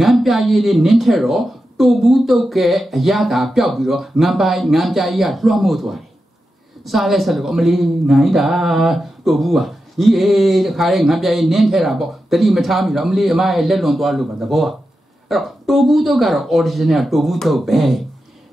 ငံပြရည်လေးနင်းထက်တော့ တိုဘူးတုတ်ကအရသာပျောက်ပြီးတော့ငံပိုင်ငံပြရည်ကလွှမ်းမိုးသွားတယ်စားလဲဆက်လို့အမလီနိုင်တာတိုဘူးကကြီးအေးတခါလေးငံပြရည်နင်းထက်တာပေါ့တတိမထားမိတော့အမလီအမရဲ့လက်လွန်သွားလို့ပါသဘောကအဲ့တော့တိုဘူးတုတ်ကတော့ original တိုဘူးတုတ်ပဲ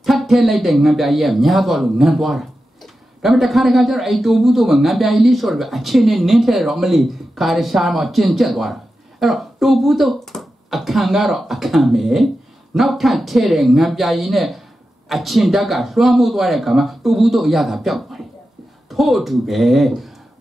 ထပ်ထည့်လိုက်တဲ့ငံပြရည်ကများသွားလို့ငံသွားတာဒါပေမဲ့တစ်ခါတစ်ခါကျတော့အဲ့တိုဘူးတုတ်ကငံပြရည်လေးရှော့တယ်အချင်းနဲ့နင်းထက်တော့အမလီခါရရှားမှာကျင်ကျက်သွားတာအဲ့တော့တိုဘူးတုတ်အခန့်ကတော့အခန့်ပဲ နောက်ထပ်ထည့်တဲ့ငံပြရည်နဲ့အချင်းတက်ကလွှမ်းမိုးသွားတဲ့အခါမှာတိုဘူးတုတ်အရသာပျောက်သွားတယ်ထို့အတူပဲ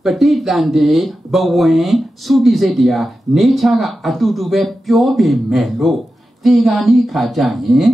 ပဋိတန်တေဘဝင်သုတိစိတ်တရားနေချာကအတူတူပဲပြောပေမဲ့လို့တေဂာနိခါကြရင်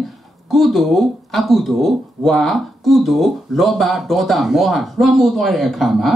ကုသိုလ်အကုသိုလ်ဝါကုသိုလ်လောဘဒေါသမောဟလွှမ်းမိုးသွားတဲ့အခါမှာ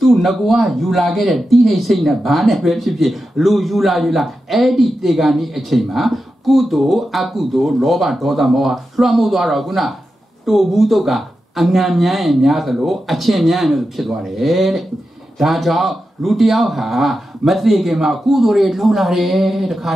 သူငကွာယူလာခဲ့တဲ့တိဟိတ်စိတ်နဲ့ဘာနဲ့ပဲဖြစ်ဖြစ်လူယူလာယူလာအဲ့ဒီတေဂာနိအချိန်မှာ ကုသိုလ်အကုသိုလ်လောဘဒေါသမောဟလွှမ်းမိုးသွားတော့ခုနတူဘူးတုတ်ကအငံမြန်းရင်များသလိုအချင်းမြန်းရင်ဖြစ်သွားတယ်တဲ့ဒါကြောင့်လူတယောက်ဟာမသိခင်မှာကုသိုလ်တွေလှုပ်လာတယ်တခါ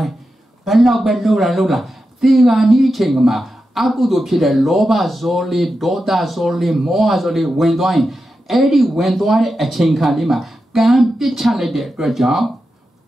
ဘယ်လောက်ပဲလှုပ်လာလှုပ်လာတေဂာနိအချိန်ကမှာအကုသိုလ်ဖြစ်တဲ့လောဘဇောလေးဒေါသဇောလေးမောဟဇောလေးဝင်သွားရင်အဲ့ဒီဝင်သွားတဲ့အချိန်ခါလေးမှာကံပစ်ချလိုက်တဲ့အတွက်ကြောင့်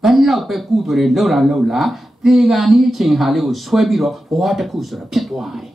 ဘယ်လောက်ပဲကုသိုလ်တွေလှုပ်လာလှုပ်လာတေဂာနိအချိန်ခါလေးကိုဆွဲပြီးတော့ဘဝတစ်ခုဆိုတာဖြစ်သွားတယ်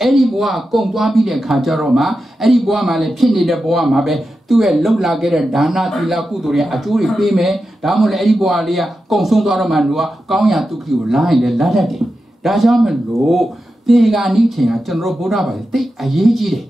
အဲ့ဒီဘဝကုံသွားပြီးတဲ့ခါကျတော့မှအဲ့ဒီဘဝမှာလည်းဖြစ်နေတဲ့ဘဝမှာပဲသူ့ရဲ့လှုပ်လာခဲ့တဲ့ဒါနသီလကုသိုလ်တွေအကျိုးတွေပေးမယ်ဒါမှမဟုတ်လည်းအဲ့ဒီဘဝလေးကကုံဆုံးသွားတော့မှလူကကောင်းရာဒုက္ခကိုလာရင်လည်းလာတတ်တယ်ဒါကြောင့်မလို့တေဂာနိချိန်ကကျွန်တော်ဗုဒ္ဓဘာသာတိတ်အရေးကြီးတယ်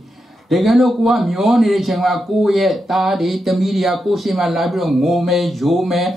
တကယ်လို့ကိုကမျောနေတဲ့ချိန်ကကိုယ့်ရဲ့သားတွေတမီးတွေကကိုယ်ရှိမှလာပြီးတော့ငိုမယ်ယိုမယ်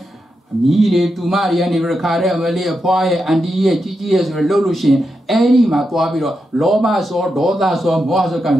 အမီးတွေတူမတွေကနေပြီးတော့ခါတဲ့အမလေးအဖွားရဲ့အန်တီရဲ့ကြီးကြီးရဲ့ဆိုတော့လှုပ်လို့ရှိရင်အဲ့ဒီမှာသွားပြီးတော့လောဘဆောဒေါသဆောမောဟဆောကံ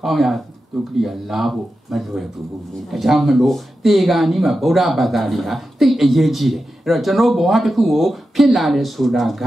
ကောင်းရဒုက္ခရလာဖို့မလွယ်ဘူး။အကြောင်းမလို့တေဂာနီးမှာဗုဒ္ဓဘာသာလေးဟာတိတ်အရေးကြီးတယ်။အဲ့တော့ကျွန်တော်ဘဝတစ်ခုကိုဖြစ်လာတယ်ဆိုတာက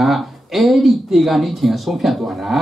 အဲ့ဒီတေဂာနီးချင်းကဆုံးဖြတ်သွားတာ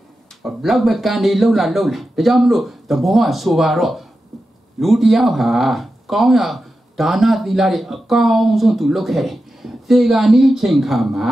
။ဘလောက်ပဲကန်ဒီလှုပ်လာလှုပ်လာ။ဒါကြောင့်မလို့သဘောကဆိုပါတော့လူတယောက်ဟာကောင်းရ ဒါနသီလတွေအကောင်းဆုံးသူလုပ်ခဲ့တယ်။သေဂာနီးချိန်ခါမှာ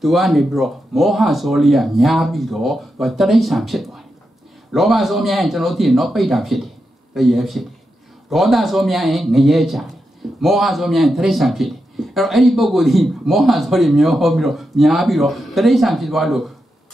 သူကနေပြီးတော့မောဟဇောလေးကများပြီးတော့သူတရိษံဖြစ်သွားတယ်။လောဘဇောများရင်ကျွန်တော်သိရင်တော့ပိတ်တာဖြစ်တယ်။တရေဖြစ်တယ်။ဒေါသဇောများရင်ငရဲကြတယ်။မောဟဇောများရင်တရိษံဖြစ်တယ်။အဲ့တော့အဲ့ဒီပုံကိုယ်ဒီမောဟဇောတွေမျောပြီးတော့များပြီးတော့တရိษံဖြစ်သွားလို့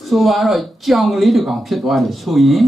ဆိုတော့ကြောင်ကလေးတစ်ကောင်ဖြစ်သွားတယ်ဆိုရင်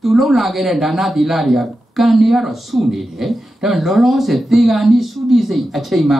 သူလှုပ်လာခဲ့တဲ့ဒါနသီလတွေက ကံတွေကတော့စုနေတယ်ဒါပေမဲ့လောလောဆယ်သေဂာနိစုတိစိတ်အချိန်မှာ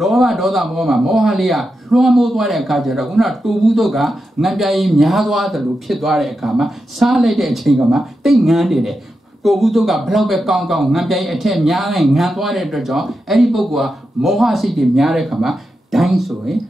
လောဘဒေါသမောဟမှာမောဟလေးကလွှမ်းမိုးသွားတဲ့အခါကျတော့ခုနတူဘူးတို့ကငံပြရင်များသွားတယ်လို့ဖြစ်သွားတဲ့အခါမှာစားလိုက်တဲ့အချိန်ကမှတိတ်ငန်းနေတယ်တူဘူးတို့ကဘလောက်ပဲကောင်းကောင်းငံပြရင်အထက်များရင်ငန်းသွားတဲ့အတွက်ကြောင့်အဲ့ဒီပုဂ္ဂိုလ်ကမောဟစိတ်တွေများတဲ့အခါမှာဒိုင်းဆိုရင်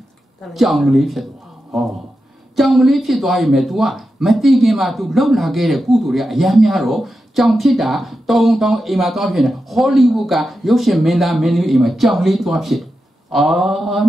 ကြောင်ကလေးဖြစ်သွားဟောကြောင်ကလေးဖြစ်သွားရင်မဲ့ तू ကမသိခင်မှာ तू လှုပ်လာခဲ့တဲ့ကုသိုလ်တွေကအများများတော့ ကြောင်ဖြစ်တာတောင်းတောင်းအိမ်မှာသွားဖြစ်နေဟောလိဝုဒ်ကရုပ်ရှင်မင်းသားမင်းသမီးအိမ်မှာကြောင်လေးသွားဖြစ်အာ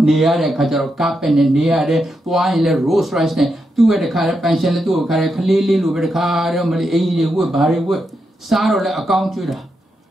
နေရတဲ့ခါကျတော့ကာပက်နဲ့နေရတဲ့သွားရင်လဲ Rolls Royce နဲ့သူ့ရဲ့တခါလဲပန်ရှင်လဲသူ့ခါလဲခလေးလေးလိုပဲတခါတော့မလေးအင်ကြီးတွေဝတ်ဘာတွေဝတ်စားတော့လဲအကောင်းကျွေးတာ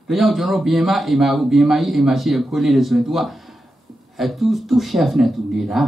ဒါကြောင့်ကျွန်တော်ဘီယမအိမ်မှာဘီယမကြီးအိမ်မှာရှိတဲ့ခွေးလေးတွေဆိုရင် तू ကအဲ तू तू chef နဲ့ तू နေတာ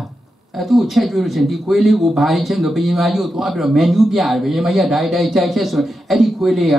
အဲသူ့ကိုချက်ကျွေးလို့ရှင်ဒီခွေးလေးကိုဘာရင်ချင်းတော့ဘီယမကြီးကိုသွားပြီးတော့ menu ပြတယ်ဘီယမကြီးကဒိုင်ဒိုင်ကြိုက်ချက်ဆိုရင်အဲ့ဒီခွေးလေးက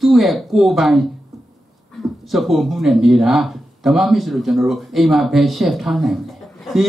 သူ့ရဲ့ကိုယ်ပိုင်စဖို့မှုနဲ့နေတာဓမ္မမစ်ဆိုလို့ကျွန်တော်တို့အိမ်မှာဘယ် chef ထားနိုင်မလဲဒီ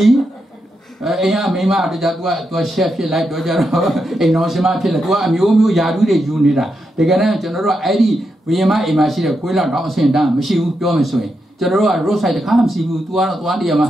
အိမ်ကမိမတကြ तू က तू chef ဖြစ်လိုက်တော့ကြတော့အိမ်တော်ရှင်မဖြစ်လိုက် तू ကအမျိုးမျိုးယာတူးတွေယူနေတာတကယ်တမ်းကျွန်တော်တို့ကအဲ့ဒီဘီယမအိမ်မှာရှိတဲ့ခွေးလောက်တော့အဆင့်တန်းမရှိဘူးပြောမယ်ဆိုရင်ကျွန်တော်တို့က road side တခါမှမရှိဘူး तू ကတော့သွားနေရမှာ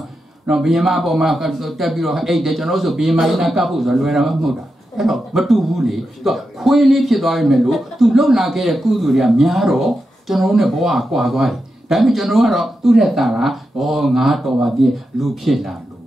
တော့ဘီယမပေါ်မှာတက်ပြီးတော့အိတ်တယ်ကျွန်တော်ဆိုဘီယမလေးနဲ့ကပ်ဖို့ဆိုလွယ်တာမဟုတ်တာ အဲ့တော့မတူဘူးလေသူကခွေးလေးဖြစ်သွားပြီမဲ့လို့သူလှုပ်လာခဲ့တဲ့ကုသိုလ်တွေကများတော့ကျွန်တော်တို့နဲ့ဘဝကွာသွားတယ်ဒါပေမဲ့ကျွန်တော်ကတော့သူ့ထက်တာတာဩငါတော်ပါသေးလူဖြစ်လာလို့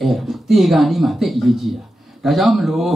အဲ့ဒါတေဂာနီးမှာတိတ်အရေးကြီးတာဒါကြောင့်မလို့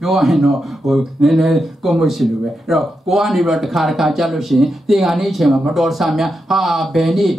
ပြောရရင်တော့ဟိုနည်းနည်းကွန်မရှင်လိုပဲအဲ့တော့ကိုကနေပြီးတော့တစ်ခါတစ်ခါကြက်လို့ရှိရင်တေဂာနီးအချိန်မှာမတော်ဆာများဟာဘယ်နေ့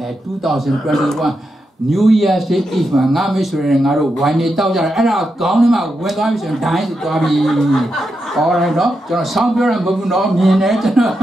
အဲ2021 New Year Eve မှာငါမေ့ဆိုရင်ငါတို့ဝိုင်းနေတောက်ကြတယ်အဲ့ဒါကောင်းနေမှဝင်သွားပြီဆိုရင်ဒိုင်းဆိုသွားပြီဟောတယ်နော်ကျွန်တော်ဆောင်းပြောရမဟုတ်ဘူးနော်မြင်တယ်ကျွန်တော်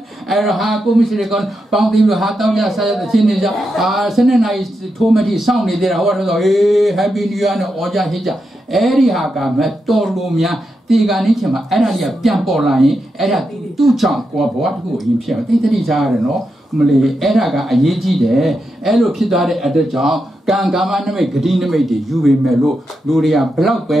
အဲ့တော့ဟာကိုမရှိရကောင်ပေါင်းပြီးလို့ဟာတောက်ကြဆက်တဲ့ချင်းနေကြအာစနေနိုင်ထိုးမတိစောင့်နေသေးတာဟောတော့ဆိုအေး Happy New Year နဲ့အော်ကြဟစ်ကြအဲ့ဒီဟာကမတော်လို့များဒီကနေ့ချိန်မှာအဲ့ဒါကြီးပြန်ပေါ်လာရင်အဲ့ဒါသူ့ကြောင့်ကိုဘဝတစ်ခုအရင်ဖြစ်အောင်တိတ်တိတ်ကြားရတယ်နော် မလေးအဲ့ဒါကအရေးကြီးတယ်အဲ့လိုဖြစ်သွားတဲ့အတွက်ကြောင့်ကံကာမနမိတ်ဂတိနမိတ်တွေယူပေမဲ့လို့လူတွေကဘလောက်ပဲ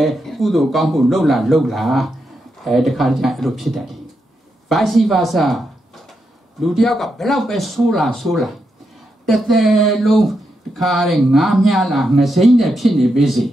ကုသိုလ်ကောင်းမှုလှုပ်လာလှုပ်လာအဲတခါတည်းအဲ့လိုဖြစ်တတ်တယ် vice versa လူတယောက်ကဘလောက်ပဲဆိုးလာဆိုးလာတစ်သက်လုံးတခါတဲ့ငားမြလာငစိမ့်တဲ့ဖြစ်နေပြီစီ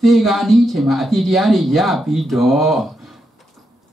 သေဂာနီးချိန်မှာအတိတရားတွေရပြီးတော့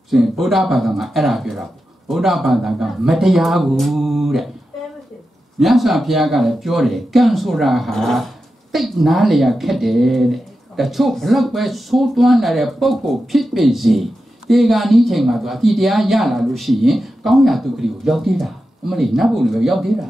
ရှင်ဗုဒ္ဓဘာသာမှာအဲ့ဒါပြောတာဗုဒ္ဓဘာသာကမတရားဘူးတဲ့တဲ မဖြစ်မြတ်စွာဘုရားကလည်းပြောတယ်ကံဆိုတာဟာတိတ်နားလျာခက်တယ်တဲ့တချို့ဘလောက်ပဲဆိုးသွမ်းလာတဲ့ပုံကိုဖြစ်ပေစေဒီကနီးချိန်မှာသူအတိတရားရလာလို့ရှိရင်ကောင်းရာဒုက္ခတွေကိုရောက်သေးတာအမလေးနတ်ဘုံတွေပဲရောက်သေးတာ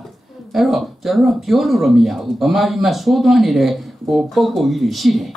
အဲ့တော့ကျွန်တော်တို့ကပြောလို့တော့မရဘူးဗမာပြည်မှာဆိုးသွမ်းနေတဲ့ဟိုပုံကိုကြီးတွေရှိတယ်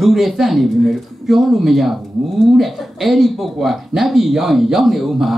လူတွေတတ်နေပြီလေပြောလို့မရဘူးတဲ့အဲ့ဒီပုံကနတ်ပြည်ရောက်ရင်ရောက်နေဦးမှာ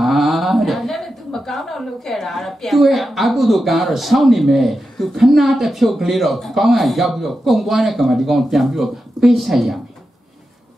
တဲ့အဲ့ဒါနဲ့သူ မကောင်းတော့လုပ်ခဲ့တာကတော့ပြန်သူ့ရဲ့အကုသိုလ်ကံကတော့စောင့်နေမယ်သူခဏတစ်ဖြုတ်ကလေးတော့ကောင်းရရောက်ပြီးတော့ကုံသွားတဲ့ကံမှာဒီကောင်ပြန်ပြီးတော့ပေးဆက်ရမယ်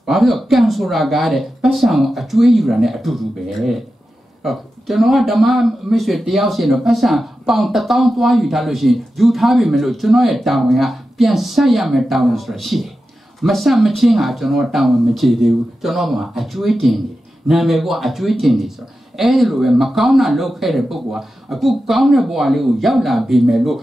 ။ဘာဖြစ်လို့ကံဆိုတာကားတဲ့ပတ်စံကိုအကျွေးယူတာနဲ့အတူတူပဲတဲ့။ဟောကျွန်တော်ကဓမ္မမစ်ဆွေတယောက်ရှင်တော့ပတ်စံပေါင်တစ်တောင်းသွားယူထားလို့ရှိရင်ယူထားပြီမလို့ကျွန်တော်ရဲ့တာဝန်ကပြန်ဆက်ရမယ်တာဝန်ဆိုတာရှိတယ်။မဆက်မချင်းဟာကျွန်တော်တာဝန်မချေသေးဘူးကျွန်တော်ကအကျွေးတင်နေတယ်။နာမည်ကအကျွေးတင်နေဆိုတော့ အဲ့ဒီလိုပဲမကောင်းတာလုပ်ခဲ့တဲ့ပုဂ္ဂိုလ်ကအခုကောင်းတဲ့ဘဝလေးကိုရောက်လာပြီမဲ့လို့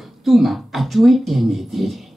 သူ့မှာအကျွေးတင်နေသေးတယ်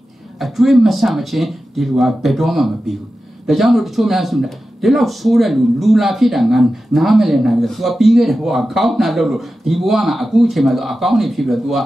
အကျွေးမဆက်မချင်းဒီလူကဘယ်တော့မှမပြီးဘူးဒါကြောင့်လို့တချို့များဆိုတယ်ဒီလောက်ဆိုးတဲ့လူလူလာဖြစ်တာငါနားမလည်နိုင်ဘူးသူကပြီးခဲ့တဲ့ဘဝကောင်းတာလုပ်လို့ဒီဘဝမှာအခုအချိန်မှာသူအကောင်းနေဖြစ်ပြီးတော့သူက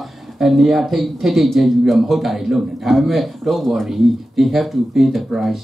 အနေရထိတ်ထိတ်ထိတ်ကျဲယူတော့မဟုတ်တာတွေလုပ်နေဒါပေမဲ့ don't worry they have to pay the price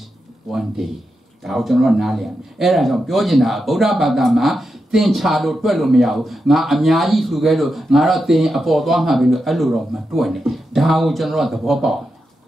one day ဒါကိုကျွန်တော်နားလည်ရမယ်အဲ့ဒါကြောင့်ပြောချင်တာကဗုဒ္ဓဘာသာမှာ သင်ချလို့တွက်လို့မရဘူးငါအများကြီးလှူခဲ့လို့ငါတော့သင်အပေါ်သွားမှာပြီလို့အဲ့လိုတော့မတွက်နဲ့ဒါကိုကျွန်တော်ကသဘောပေါက်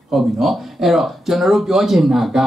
ဟုတ်ပြီနော်အဲ့တော့ကျွန်တော်တို့ပြောချင်တာက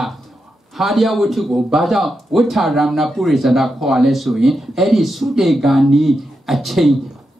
ဟာဒီယဝတ္ထုကိုဘာကြောင့်ဝိထာရမဏပုရိသတာခေါ်ရလဲဆိုရင်အဲ့ဒီသုတေဂာနီအချိန်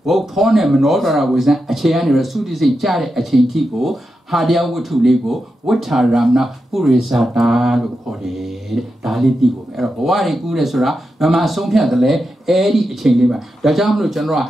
ဘုတ်ဖောနဲ့မနောဒရာဝိဇန်အချိန်ကနေရသုတိစိတ်ကြတဲ့အချိန်ထိကို ဟာဒီယဝတ္ထုလေးကိုဝိထာရမဏပုရိသတာလို့ခေါ်တယ်တဲ့ဒါလေးသိဖို့ပဲအဲ့တော့ဘဝတွေကူးတယ်ဆိုတာဘယ်မှာဆုံးဖြတ်တယ်လဲအဲ့ဒီအချိန်လေးမှာဒါကြောင့်မလို့ကျွန်တော်က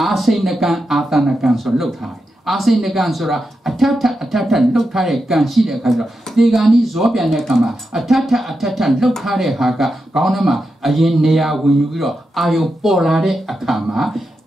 အာစိဏကံအာတနကံဆိုလောက်ထားတယ်အာစိဏကံဆိုတာအထက်ထက်အထက်ထက်လှုပ်ထားတဲ့ကံရှိတဲ့အခါကျတော့ဒီကံဤဇောပြန်တဲ့အခါမှာအထက်ထက်အထက်ထက်လှုပ်ထားတဲ့ဟာကကောင်းထဲမှာအရင်နေရာဝင်ယူပြီးတော့အာယုံပေါ်လာတဲ့အခါမှာ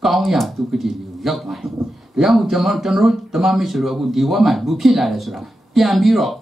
ကောင်းရာဒုက္ခတိလေးကိုရောက်သွားတယ်။ ဒါကြောင့်ကျွန်တော်ကျွန်တော်တို့ဓမ္မမစ်ဆိုတော့အခုဒီဝက်မှာလူဖြစ်လာတယ်ဆိုတာပြန်ပြီးတော့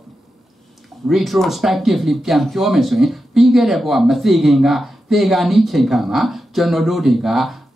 retrospectively ပြန်ပြောမယ်ဆိုရင်ပြီးခဲ့တဲ့ဘဝမသိခင်ကသေဂာနီးချိန်ခါမှာကျွန်တော်တို့တွေက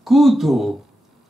ကုသိုလ်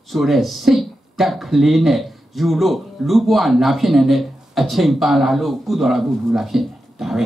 ဆိုတဲ့စိတ်ဓာတ်ကလေးနဲ့ယူလို့လူဘဝလာဖြစ်နေတဲ့အချိန်ပါလာလို့ကုသိုလ်လာကုလူလာဖြစ်နေဒါပဲ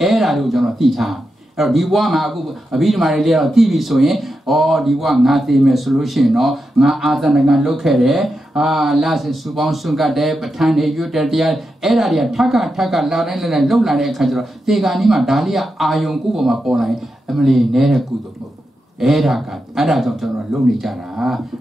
အဲ့ဒါလို့ကျွန်တော်သိထားအဲ့တော့ဒီဘဝမှာအခုအဘိဓမ္မာတွေလေးတော့သိပြီဆိုရင်ဩဒီဘဝငါသိမယ်ဆိုလို့ရှိရင်တော့ငါအာသနကလုတ်ခဲ့တယ် အာလာစစူပေါင်းစွန့်ကတ်တယ်ပဋ္ဌာန်းတွေရွတ်တယ်တရားအဲ့ဒါတွေကထက်ကထက်ကလာတိုင်းလာတိုင်းလှုပ်လာတဲ့အခါကျတော့သေဂာနီးမှာဒါလေးကအာယုံကုပေါ်မှာပေါ်လာရင်အမလီနဲတဲ့ကုသိုလ်မဟုတ်ဘူးအဲ့ဒါကအဲ့ဒါကြောင့်ကျွန်တော်လုံနေကြတာ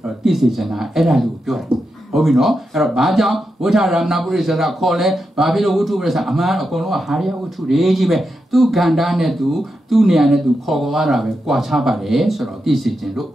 အဲ့တော့သိစေချင်တာအဲ့ဒါလေးကိုပြောတယ်ဟုတ်ပြီနော်အဲ့တော့ဘာကြောင့်ဝိထာရမဏပုရိသရာခေါ်လဲဘာဖြစ်လို့ဝိထုပရိသအမှန်အကုန်လုံးကဟာရယဝိထုတွေကြီးပဲသူ့ကန္တာနဲ့သူသူ့နေရာနဲ့သူခေါ်သွားတာပဲကြွာချပါတယ်ဆိုတော့သိစေချင်လို့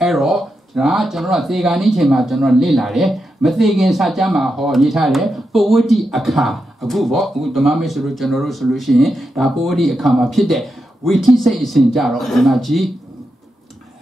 အဲ့တော့ ဒါကကျွန်တော်တို့သေဂာနိချိန်မှာကျွန်တော်လေ့လာတယ်မသေခင်စာကြမှာဟောရေးထားတယ်ပဝတ္တိအခါအခုပေါ့အခုဓမ္မမေဆိုလို့ကျွန်တော်တို့ဆိုလို့ရှိရင်ဒါပဝတ္တိအခါမှာဖြစ်တဲ့ဝိထိစိတ်အစဉ်ကြတော့ဒီမှာကြည့်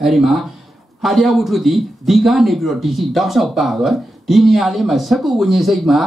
အဲ့ဒီမှာဟာဒီယဝတ္ထုဒီဒီကနေပြီးတော့ဒီစီတောက်လျှောက်ပါတော့ဒီနေရာလေးမှာစက္ကုဝိညာဉ်စိတ်မှာ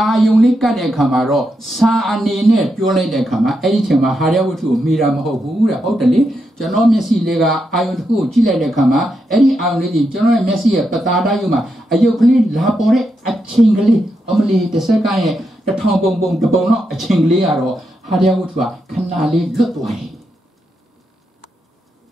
အာယုံလေးကတ်တဲ့အခါမှာတော့စာအနေနဲ့ပြောလိုက်တဲ့အခါမှာအဲ့ဒီချိန်မှာဟာရဝတ္ထုကိုမိတာမဟုတ်ဘူးတဲ့ဟုတ်တယ်လေ ကျွန်တော်မျက်စိလေးကအာယုံတစ်ခုကိုကြည့်လိုက်တဲ့အခါမှာအဲ့ဒီအာယုံလေးကြီးကျွန်တော်ရဲ့မျက်စိရဲ့ပတာတရုပ်မှာအယုတ်ကလေးလာပေါ်တဲ့အချိန်ကလေးအမလီတစ်စက္ကန့်ရဲ့တစ်ထောင်ပုံပုံတစ်ပုံတော့အချိန်ကလေးကတော့ဟာတရားဝတ္ထုကခဏလေးလွတ်သွားတယ်။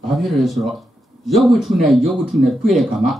ဘာဖြစ်လဲဆိုတော့ရုပ်ဝတ္ထုနဲ့ရုပ်ဝတ္ထုနဲ့တွေ့တဲ့အခါမှာ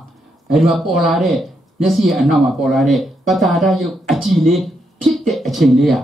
အဲဒီမှာပေါ်လာတဲ့မျက်စိရဲ့အနောက်မှာပေါ်လာတဲ့ပတာတရုပ်အကြည်လေးဖြစ်တဲ့အချိန်လေးဟာ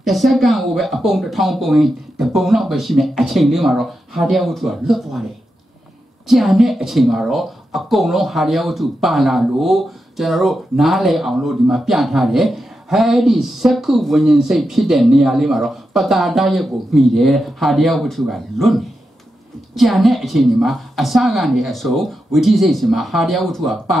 တစ်စက္ကန့်ကိုပဲအပုံတစ်ထောင်ပုံရင်တစ်ပုံတော့ပဲရှိမယ်အချိန်လေးမှာတော့ဟာတရားဝတ္ထုကလွတ်သွားတယ်။ကြံတဲ့အချိန်မှာတော့အကုန်လုံးဟာတရားဝတ္ထုပါလာလို့ကျွန်တော်တို့နားလည်အောင်လို့ဒီမှာပြထားတယ်။ဟဲဒီစက္ခုဝิญဉ်စိတ်ဖြစ်တဲ့နေရာလေးမှာတော့ပတာတရုပ်ကိုမှီတယ်ဟာတရားဝတ္ထုကလွတ်နေတယ်။ကြံတဲ့အချိန်ဒီမှာအစကနေအဆုံးဝိသိစိတ်စီမှာဟာတရားဝတ္ထုကပါ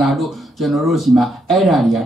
လာလို့ကျွန်တော်တို့စီမှာအဲ့ဓာတွေက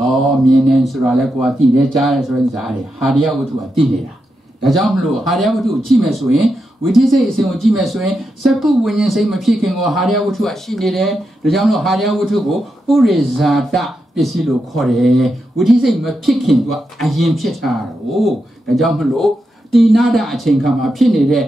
အော်မြင်နေဆိုတာလဲကိုကသိတယ်ကြားတယ်ဆိုတဲ့ဇာတ်တွေဟာတရားဝတ္ထုကသိနေတာဒါကြောင့်မလို့ဟာတရားဝတ္ထုကိုကြည့်မယ်ဆိုရင်ဝိသိစိတ်အစဉ်ကိုကြည့်မယ်ဆိုရင်စက္ကုဝိညာဉ်စိတ်မဖြစ်ခင်ကိုဟာတရားဝတ္ထုကရှိနေတယ်ဒါကြောင့်မလို့ဟာတရားဝတ္ထုကိုပုရိဇာတပစ္စည်းလို့ခေါ်တယ်ဝိသိစိတ်မဖြစ်ခင်ကအရင်ဖြစ်တာတော့ဒါကြောင့်မလို့တိနာဒအချိန်ခါမှာဖြစ်နေတဲ့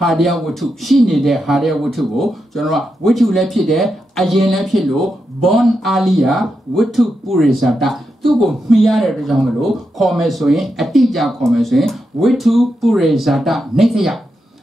ဟာရယဝတ္ထုရှိနေတဲ့ဟာရယဝတ္ထုကိုကျွန်တော်ကဝတ္ထုလည်းဖြစ်တယ်အရင်လည်းဖြစ်လို့ born earlier ဝတ္ထုပုရိသတသူ့ကိုမှီရတဲ့အတွက်ကြောင့်မလို့ခေါ်မယ်ဆိုရင်အတိအကျခေါ်မယ်ဆိုရင်ဝတ္ထုပုရိသတနေသယ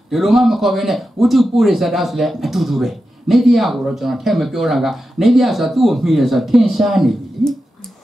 ဒီလိုမှမခေါ်ဘဲနဲ့ဝတ္ထုပုရိသတဆိုလဲအတူတူပဲနေတယကိုတော့ကျွန်တော်ထည့်မပြောတာကနေတယဆိုတာသူ့ကိုမှီတယ်ဆိုတာထင်ရှားနေပြီလေ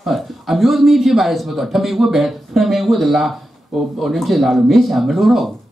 ဟုတ်အမျိုးသမီးဖြစ်ပါလေဆိုတော့ထမင်ဝတ်ပဲထမင်ဝတ်သလားဟိုဟိုနင်းဖြစ်လာလို့မေးချာမလို့တော့ဘူး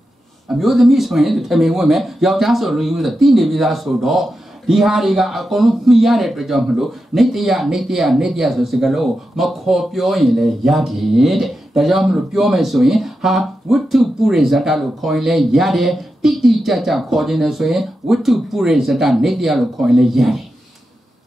အမျိုးသမီးဆိုရင်ထမင်ဝတ်မယ်ယောက်ျားဆိုလူကြီးဆိုတိနေပြီးသားဆိုတော့ဒီဟာတွေကအကုန်လုံးမှီရတဲ့အတွက်ကြောင့်မလို့နေတယနေတယနေတယဆိုစကားလုံးကိုမခေါ်ပြောရင်လည်းရတယ်တဲ့ဒါကြောင့်မလို့ပြောမယ်ဆိုရင်ဟာဝတ္ထုပုရိဇတလို့ခေါ်ရင်လည်းရတယ်တိတိကျကျခေါ်ခြင်းလည်းဆိုရင်ဝတ္ထုပုရိဇတနေတယလို့ခေါ်ရင်လည်းရတယ်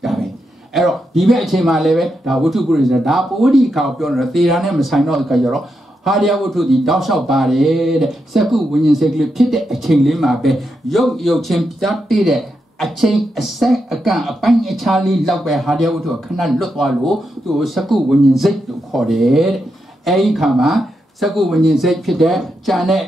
ဒါပဲအဲ့တော့ဒီဘက်အချိန်မှာလည်းပဲဒါဝတ္ထုပုရိဇဒါပဝတိခါကိုပြောနေတာသေတာနဲ့မဆိုင်တော့အခါကျတော့ ဟာရယဝတ္ထုဒီတောက်လျှောက်ပါတယ်တဲ့စက္ကုဝิญဉ်စိတ်ကလေးဖြစ်တဲ့အချိန်လေးမှာပဲရုပ်ရုပ်ချင်းပြတ်တည်တဲ့အချိန်အဆက်အကန့်အပိုင်းအခြားလေးလောက်ပဲဟာရယဝတ္ထုကခဏလွတ်သွားလို့သူ့ကိုစက္ကုဝิญဉ်စိတ်လို့ခေါ်တယ်တဲ့အဲဒီခါမှာစက္ကုဝิญဉ်စိတ်ဖြစ်တဲ့ဂျာနဲ့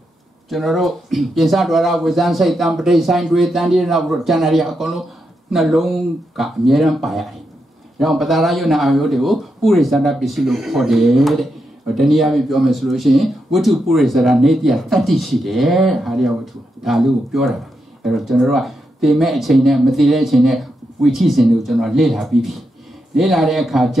ကျွန်တော်တို့ပြင်စတော်ရဝဇန်စိတ်တံပဋိဆိုင်တွေတန်ဒီနောက်ပြီးဂျန်နရီအကုန်လုံးနှလုံးကအမြဲတမ်းပါရတယ်။ဒါကြောင့်ပတာရယုံနာအာယုတွေကိုပုရိသတ္တပစ္စည်းလို့ခေါ်တယ်တဲ့။ တနည်းအားဖြင့်ပြောမယ်ဆိုလို့ရှိရင်ဝတ္ထုပုရိသရာနေတိယတတ္တိရှိတယ်ဟာရယဝတ္ထုဒါလို့ပြောတာပါ။အဲ့တော့ကျွန်တော်တို့ကသိမဲ့အချိန်နဲ့မသိတဲ့အချိန်နဲ့ဝိချိစဉ်တွေကိုကျွန်တော်လေ့လာပြီးပြီ။လေ့လာတဲ့အခါကျ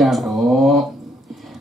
တော့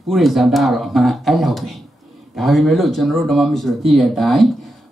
ပုရိသတ္တကတော့အမှန်အဲ့လောက်ပဲ။ဒါပေမဲ့လို့ကျွန်တော်တို့ဓမ္မမစ္စရသိတဲ့အတိုင်း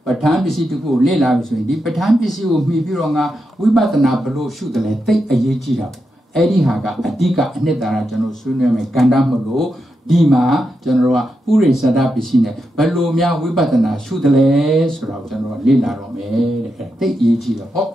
ပဋ္ဌာန်းပစ္စည်းတစ်ခုကိုလေ့လာပြီဆိုရင်ဒီပဋ္ဌာန်းပစ္စည်းကိုမှီပြီးတော့ငါဝိပဿနာဘလို့ရှုတယ်လဲသိအရေးကြီးတာပေါ့အဲ့ဒီဟာကအဓိကအနှစ်သာရကျွန်တော်ဆွေးနွေးမယ်ကန္တမလို့ ဒီမှာကျွန်တော်တို့ကပုရိသဒပစ္စည်းနဲ့ဘယ်လိုများဝိပဿနာရှုတယ်လဲဆိုတာကိုကျွန်တော်လေ့လာတော့မယ်တဲ့အဲ့သိအရေးကြီးတော့ဟုတ်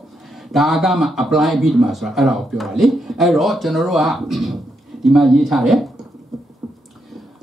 ဒါကမှ apply ပြီးဒီမှာဆိုတာအဲ့ဒါကိုပြောတာလေအဲ့တော့ကျွန်တော်တို့ကဒီမှာရေးထားတယ်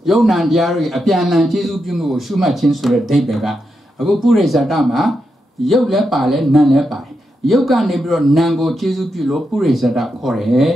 ယုံ nant တရားတွေအပြန်အလှန်ကျေးဇူးပြုမှုကိုရှုမှတ်ခြင်းဆိုတဲ့ဒိဋ္ဌိကအခုပုရိသတမှာရုပ်လည်းပါလဲနာမ်လည်းပါတယ်ရုပ်ကနေပြီးတော့နာမ်ကိုကျေစုပြုလို့ပုရိသတခေါ်တယ်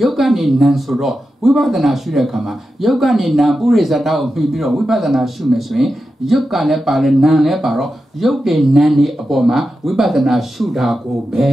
ရုပ်ကနေနာမ်ဆိုတော့ဝိပဿနာရှုတဲ့အခါမှာရုပ်ကနေနာမ်ပုရိသတကိုပြီးပြီးတော့ဝိပဿနာရှုမယ်ဆိုရင်ရုပ်ကလည်းပါလဲနာမ်လည်းပါတော့ရုပ်တွေနာမ်တွေအပေါ်မှာဝိပဿနာရှုတာကိုပဲ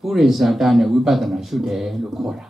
ပုရိသတနဲ့ဝိပဿနာရှုတယ်လို့ခေါ်တာ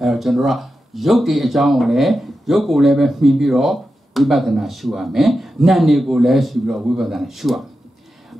အဲတော့ကျွန်တော်တို့ကရုပ်တွေအကြောင်းကိုလည်းရုပ်ကိုလည်းပဲမှီပြီးတော့ဝိပဿနာရှုရမယ်။နတ်နေကိုလည်းရှုပြီးတော့ဝိပဿနာရှုရမယ်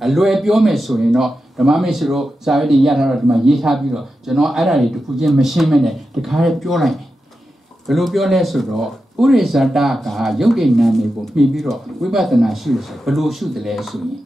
။အလွယ်ပြောမယ်ဆိုရင်တော့ ဓမ္မမိတ်ဆွေတို့စာရွက်တွေရထားတော့ဒီမှာရေးထားပြီးတော့ကျွန်တော်အဲ့ဒါတွေတစ်ခုချင်းမရှင်းမနဲ့တခါလေးပြောလိုက်မယ်။ဘယ်လိုပြောလဲဆိုတော့ဥရိဇတကရုပ်တည်နာနေကိုမှီပြီးတော့ဝိပဿနာရှုလို့ဆိုဘယ်လိုရှုတယ်လဲဆိုရင်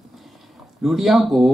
လူတယောက်ကို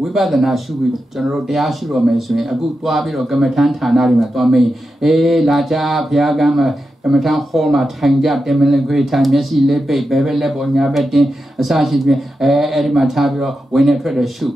ဝိပဿနာရှုပြီးကျွန်တော်တို့တရားရှုတော့မယ်ဆိုရင်အခုသွားပြီးတော့ကမ္မထမ်းဌာနတွေမှာသွားမင်းအေးလာကြဘုရားကမ်းမှာကမ္မထမ်းဟောမှာထိုင်ကြတင်မလင်ခွေထိုင်မျက်စိလေးပိတ်ဘဲဘဲလက်ပေါ်ညာဘက်တင်းအစရှိပြီးအဲအဲ့ဒီမှာထားပြီးတော့ဝင်နေထွက်တယ်ရှု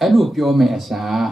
အဲ့လိုပြောမယ်အစား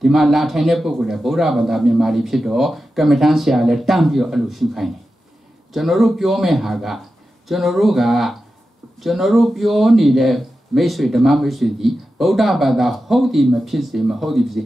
ဒီမှာလာထိုင်တဲ့ပုဂ္ဂိုလ်လည်းဗုဒ္ဓဘာသာမြန်မာတွေဖြစ်တော့ကမ္မထမ်းဆရာလည်းတန့်ပြီးတော့အဲ့လိုရှုခိုင်းတယ်ကျွန်တော်တို့ပြောမယ့်ဟာကကျွန်တော်တို့ကကျွန်တော်တို့ပြောနေတဲ့မိတ်ဆွေဓမ္မမိတ်ဆွေကြီးဗုဒ္ဓဘာသာဟုတ်သည်မဖြစ်စေမဟုတ်သည်ဖြစ်စေ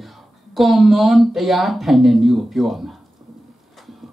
common တရားထိုင်တဲ့နည်းကိုပြောရမှာ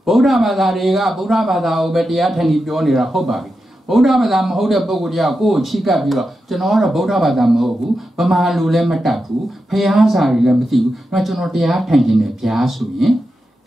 ဗုဒ္ဓဘာသာတွေကဗုဒ္ဓဘာသာကိုပဲတရားထိုင်ပြီးပြောနေတာဟုတ်ပါပြီ ဗုဒ္ဓဘာသာမဟုတ်တဲ့ပုဂ္ဂိုလ်တရားကိုယ့်ကိုချီးကပ်ပြီးတော့ကျွန်တော်ကတော့ဗုဒ္ဓဘာသာမဟုတ်ဘူးဗမာလူလည်းမတတ်ဘူးဖះစာတွေလည်းမသိဘူးဒါကျွန်တော်တရားထိုင်ခြင်းနဲ့ဗျာဆိုရင်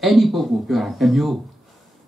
အဲ့ဒီပုဂ္ဂိုလ်ပြောတာတစ်မျိုး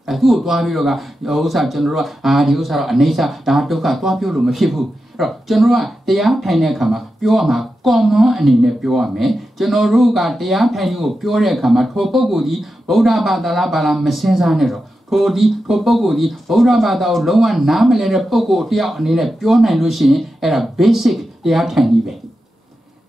အဲသူ့ကိုတွားပြီးတော့ကဥစ္စာကျွန်တော်တို့ကအာဒီဥစ္စာတော့အနေစာဒါဒုက္ခတွားပြောလို့မဖြစ်ဘူးအဲ့တော့ကျွန်တော်တို့ကတရားထိုင်တဲ့အခါမှာပြောရမှာ common အနေနဲ့ပြောရမယ်ကျွန်တော်တို့ကတရားထိုင်ကိုပြောတဲ့အခါမှာထိုပုဂ္ဂိုလ်ဒီဗုဒ္ဓဘာသာလားဘာလားမစင်စားနဲ့တော့ ထိုဒီထိုပုဂ္ဂိုလ်ဒီဗုဒ္ဓဘာသာကိုလုံးဝနားမလည်တဲ့ပုဂ္ဂိုလ်တယောက်အနေနဲ့ပြောနိုင်လို့ရှိရင်အဲ့ဒါ basic တရားထိုင်ကြီးပဲ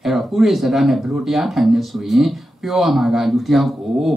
အဲ့တော့ပုရိသရနဲ့ဘယ်လိုတရားထိုင်လဲဆိုရင်ပြောရမှာကလူတယောက်ကို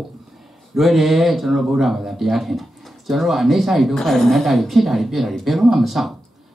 လွယ်တယ်ကျွန်တော်တို့ဗုဒ္ဓဘာသာတရားထိုင်တယ်ကျွန်တော်တို့ကအနိစ္စတွေဒုက္ခတွေအနတ္တတွေဖြစ်တာတွေပြည့်တာတွေဘယ်တော့မှမဆောက်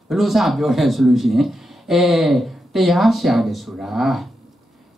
ဘယ်လိုစပြောလဲဆိုလို့ရှိရင်အဲတရားရှာတယ်ဆိုတာ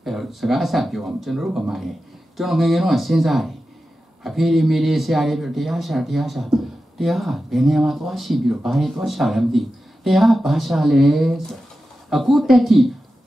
အဲ့တော့စကားအဆက်ပြောအောင်ကျွန်တော်တို့ဗမာတွေကျွန်တော်ငယ်ငယ်တော့စဉ်းစားတယ် အဖေဒီမေဒီဆရာတွေပြောတရားရှာတရားရှာတရားဟာဘယ်နေရာမှာသွားရှိပြီးတော့ဘာတွေသွားရှာလဲမသိဘူးတရားဘာရှာလဲဆိုအခုတက်တိ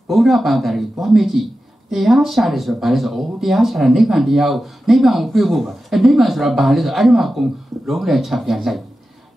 ဗုဒ္ဓဘာသာတွေသွားမေ့ကြည့်တရားရှာတယ်ဆိုတော့ဘာလဲဆိုတော့အိုးတရားရှာတာနိဗ္ဗာန်တရားကိုနိဗ္ဗာန်ကိုတွေ့ဖို့ပါအဲနိဗ္ဗာန်ဆိုတာဘာလဲဆိုတော့အဲ့ဒီမှာကုန်လုံးလဲချပြလိုက်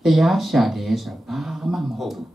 တရားရှာတယ်ဆိုတာဘာမှမဟုတ်ဘူး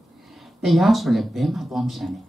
တရားဆိုလည်းဘယ်မှသွားမရှာနဲ့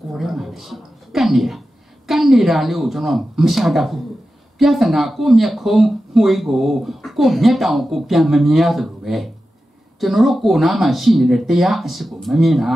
ကိုယ်ထဲမှာပဲရှိကတ်နေတာကတ်နေတာလေးကိုကျွန်တော်မရှာတတ်ဘူးပြဿနာကိုယ့်မျက်ခုံး မှွေးကိုကိုယ့်မျက်တောင်ကိုပြန်မမြင်ရသလိုပဲကျွန်တော်တို့ကိုယ်နားမှာရှိနေတဲ့တရားအစစ်ကိုမမြင်တာ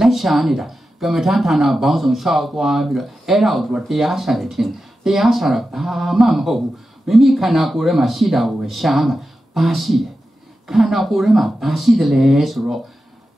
လိုက်ရှာနေတာကမ္မထန်ဌာနဘောင်းဆောင်ရှောက်သွားပြီးတော့အဲ့ဒါကိုသူကတရားရှာတယ်ထင်တရားရှာတာဘာမှမဟုတ်ဘူးမိမိခန္ဓာကိုယ်ထဲမှာရှိတာကိုပဲရှာမှာဘာရှိတယ်ခန္ဓာကိုယ်ထဲမှာဘာရှိတယ်လဲဆိုတော့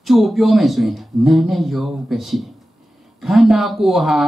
ကြိုပြောမယ်ဆိုရင်နာနဲ့ယုံပဲရှိတယ်ခန္ဓာကိုယ်ဟာ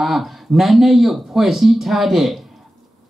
နာနဲ့ယုတ်ဖွဲ့စည်းထားတဲ့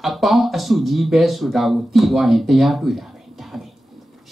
အပေါင်းအစုကြီးပဲဆိုတာကိုသိသွားရင်တရားတွေ့တာပဲဒါပဲ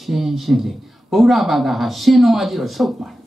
ရှင်းရှင်းလေးဗုဒ္ဓဘာသာဟာရှင်းတော့အကြည့်တော့ဆုတ်ပါတယ်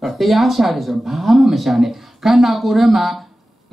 အဲ့တော့တရားရှာတယ်ဆိုတော့ဘာမှမရှာနဲ့ခန္ဓာကိုယ်ထဲမှာ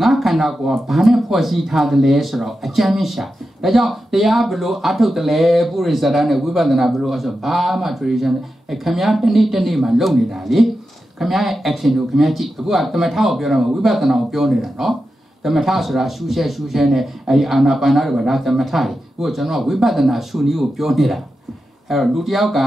ငါခန္ဓာကိုယ်ကဘာနဲ့ဖွဲ့စည်းထားသလဲဆိုတော့အကျမ်းမြင့်ရှာဒါကြောင့်တရားဘယ်လိုအထုတ်တယ်လဲပုရိသရနဲ့ဝိပဿနာဘယ်လိုအဆိုဘာမှ tradition အဲခမည်းတနေ့တနေ့မှလုပ်နေတာလေခမည်းရဲ့ action ကိုခမည်းကြည့်အခုကတမထကိုပြောတော့ဝိပဿနာကိုပြောနေတာနော် သမထဆိုတာရှုရှဲရှုရှဲနဲ့အဲဒီအာနာပါနာတွေကဒါသမထတွေအခုကျွန်တော်ဝိပဿနာရှုနည်းကိုပြောနေတာအဲ့တော့လူတယောက်က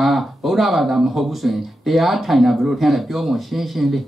ဗုဒ္ဓဘာသာမဟုတ်ဘူးဆိုရင်တရားထိုင်တာဘယ်လိုထိုင်လဲပြောမှရှင်းရှင်းလေး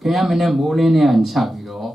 ခင်ဗျားမနဲ့မိုးလင်းနဲ့အချပြီးတော့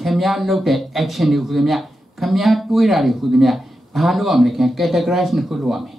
ခင်ဗျားလုပ်တဲ့ action တွေဟူသမျှခင်ဗျားတွေးတာတွေဟူသမျှဘာလုပ်ရမလဲခင် categorize နှစ်ခုလုပ်ရမယ်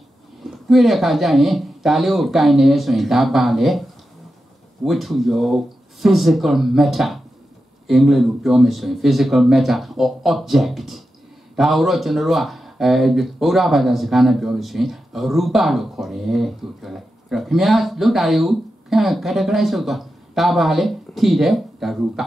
တွေးတဲ့အခါကျရင်ဒါလေးကိုကင်နေဆိုရင်ဒါပါလေဝိထုယော physical matter အင်္ဂလိပ်လိုပြောမယ်ဆိုရင် physical matter or object ဒါတော့ကျွန်တော်တို့ကအဲဗုဒ္ဓဘာသာစကားနဲ့ပြောလို့ရှိရင်ရူပလို့ခေါ်တယ်သူပြောလိုက်အဲ့တော့ခင်ဗျားလုတ်တာတွေကိုခင်ဗျာ categorize လုပ်သွားဒါပါလေထိတယ်ဒါရူပ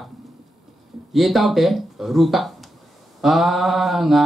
ရေတောက်တယ်ရူပအာငါ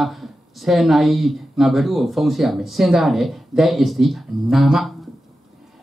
10နာရီငါဘယ်သူ့ကိုဖုန်းဆက်ရမယ်စဉ်းစားတယ် that is the နာမ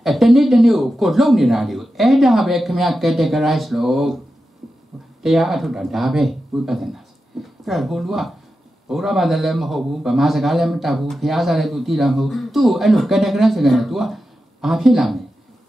အဲတနေ့တနေ့ကိုကိုလှုပ်နေတာလေးကိုအဲ့ဒါပဲခင်ဗျာ categorize လို့ တရားအထုတ်တာဒါပဲဝိပဿနာအဲ့ဒါဘုလူကဘုရားဘာသာလည်းမဟုတ်ဘူးဗမာစကားလည်းမတတ်ဘူးဘုရားစာလည်းသူသိတာမဟုတ်သူ့ကိုအဲ့လို category စကားနဲ့ तू ကဘာဖြစ်လာမလဲ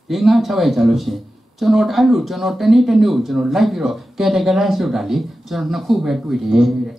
ဒီငါ6ရက်ကြာလို့ရှိရင်ကျွန်တော်အဲ့လိုကျွန်တော်တနေ့တနေ့ကိုကျွန်တော်လိုက်ပြီးတော့ categorize လုပ်တာလေကျွန်တော်နှစ်ခုပဲတွေ့တယ်တဲ့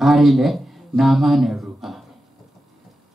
ဘာတွေလဲနာမနဲ့ရူပ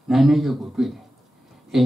နာနဲ့ရုပ်ကိုတွေ့တယ်အဲ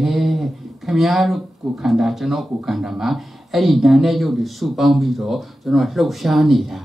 ခမည်းတော်ကိုခန္ဓာကျွန်တော်ကိုခန္ဓာမှာ အဲ့ဒီနာနဲ့ရုပ်တွေစုပေါင်းပြီးတော့ကျွန်တော်လှုပ်ရှားနေတာ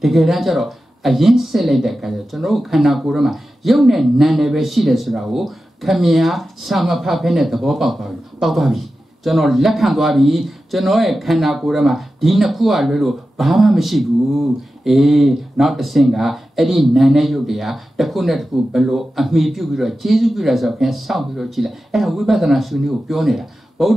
တကယ်တမ်းကျတော့အရင်စစ်လိုက်တဲ့အခါကျကျွန်တော်ခန္ဓာကိုယ်ထဲမှာရုပ်နဲ့နာနဲ့ပဲရှိတယ်ဆိုတာကိုခမည်းစာမဖတ်ဖဲနဲ့သဘောပေါက်သွားပြီပေါက်သွားပြီကျွန်တော်လက်ခံသွားပြီကျွန်တော်ရဲ့ခန္ဓာကိုယ်ထဲမှာဒီနှစ်ခုကလွဲလို့ဘာမှမရှိဘူးအေးနောက်တစ်ဆင့်ကအဲ့ဒီနာနဲ့ရုပ်တွေကတစ်ခုနဲ့တစ်ခုဘလို့အမိပြုတ်ပြီးတော့ကျေးဇူးပြုရဆိုခင်စောင့်ပြီးတော့ကြည့်လိုက်အဲ့ဒါဝိပဿနာရှင်ကြီးကိုပြောနေတာ ဗုဒ္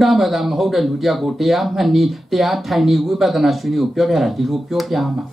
ဓဘာသာမဟုတ်တဲ့လူတယောက်ကိုတရားမှတ်နည်းတရားထိုင်နည်းဝိပဿနာရှင်ကြီးကိုပြောပြတာဒီလိုပြောပြမှာ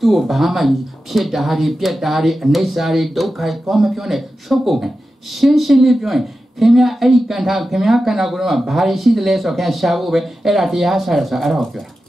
သူ့ကိုဘာမှဖြစ်တာတွေပြက်တာတွေအနိစ္စတွေဒုက္ခတွေဘာမှပြောနေရှုပ်ကုန်တယ်ရှင်းရှင်းလေးပြောရင်ခင်ဗျာအဲ့ဒီကံထားခင်ဗျာကံတာကိုတော့ဘာတွေရှိတယ်လဲဆိုတော့ခင်ဗျာရှာဖို့ပဲအဲ့ဒါတရားရှာရဆိုအဲ့ဒါကိုပြောတာ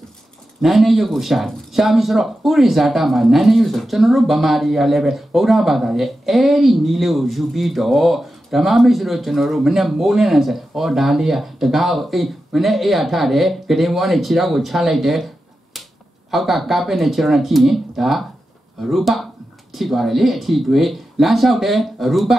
နာနေရုပ်ကိုရှာတယ်ရှာပြီဆိုတော့ဥရိဇာတမှာနာနေရုပ်ဆိုကျွန်တော်တို့ဗမာတွေကလည်းပဲဗုဒ္ဓဘာသာရဲ့အဲ့ဒီနီးလေးကိုယူပြီးတော့ ဓမ္မမိတ်ဆွေတို့ကျွန်တော်တို့မနေ့မိုးလင်းနေဆက်ဩဒါလေးကတကားကိုအိမ်မနေ့အိယာထတယ်ဂဒင်ဘွားနဲ့ခြေထောက်ကိုချလိုက်တယ်အောက်ကကားပက်နဲ့ခြေထောက်နဲ့ထိရင်ဒါရူပထိသွားတယ်လေအထီတွေလမ်းလျှောက်တယ်ရူပ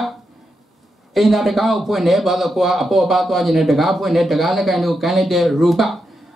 အိမ်သာတကားကိုဖွင့်တယ်ဘာလို့ကွာအပေါ်ပါသွားခြင်းနဲ့တကားဖွင့်တယ်တကားလက်ကင်လို့ကန်လိုက်တဲ့ရူပ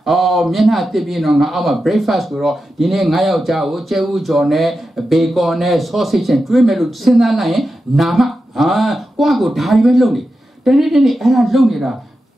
အော်မျက်နှာတစ်ပြီးတော့ငါအောက်မှာ breakfast ကိုတော့ဒီနေ့ငါယောက်ျားကိုကျဲဥကြော်နဲ့ဘေကွန်နဲ့ sausage နဲ့တွဲမယ်လို့စဉ်းစားလိုက်ရင်နာမ ဟာကိုယ့်ကိုဒါတွေပဲလုပ်နေတနေ့တနေ့အဲ့ဒါလုပ်နေတာ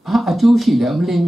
အာအကျိုးရှိတယ်အမလေး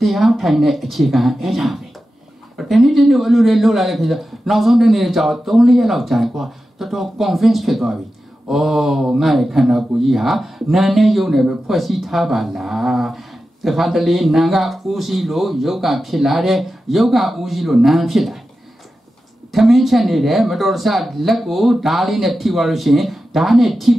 တရားထိုင်တဲ့အခြေခံအဲ့ဒါပဲတနေ့တနေ့အဲ့လိုလေးလုပ်လာတဲ့ခါကျနောက်ဆုံးတနေ့ကျတော့3-4ရက်လောက်ကြာရင်ကွာတော်တော် convince ဖြစ်သွားပြီ။အော်ငါ့ရဲ့ခန္ဓာကိုယ်ကြီးဟာနာနဲ့ယုံနေပဲဖွဲ့စည်းထားပါလား။တခါတလေနာကဦးစီးလို့ယုတ်ကဖြစ်လာတဲ့ယုတ်ကဦးစီးလို့နာဖြစ်လာတယ်။သမင်းချက်နေတယ်မတော်တဆလက်ကိုဓားလေးနဲ့ထိသွားလို့ရှိရင် ဓားနဲ့ထိ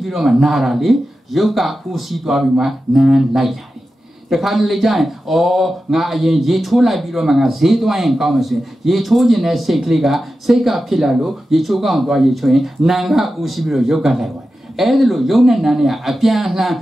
ပြီးတော့မှနာတာလေယုတ်ကဦးစီးသွားပြီးမှနာလိုက်ရတယ်တခါတလေကျရင်အော်ငါအရင်ရေချိုးလိုက်ပြီးတော့မှငါဈေးသွားရင်ကောင်းမယ်ဆိုရင်ရေချိုးခြင်းတဲ့စိတ်ကလေးကစိတ်ကဖြစ်လာလို့ရေချိုးကောင်းသွားရေချိုးရင်နာကဦးစီးပြီးတော့ရုပ်ကလိုက်သွားတယ်အဲ့ဒါလို့ရုပ်နဲ့နာနဲ့ကအပြန်အလှန်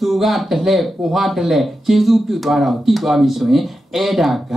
သူကတလှဲ့ကိုဟွားတလှဲ့ကျေးဇူးပြုသွားတော့တည်သွားပြီဆိုရင်အဲ့ဒါက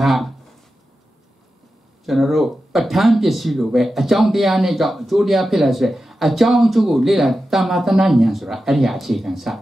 ကျွန်တော်တို့ပဋ္ဌာန်းပစ္စည်းလိုပဲအကြောင်းတရားနဲ့ကြောင့်အကျိုးတရားဖြစ်လာဆို အကြောင်းအကျိုးကိုလေ့လာတမ္မာတနာဉာဏ်ဆိုတာအဲ့ဒီအခြေခံစတယ်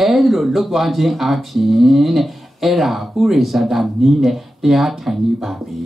အဲ့ဒီလိုလွတ်သွားခြင်းအပြင်တဲ့အဲ့ဒါပုရိသတာနီးနဲ့တရားထိုင်နေပါပဲ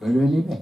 လွယ်လွယ်လေးပဲ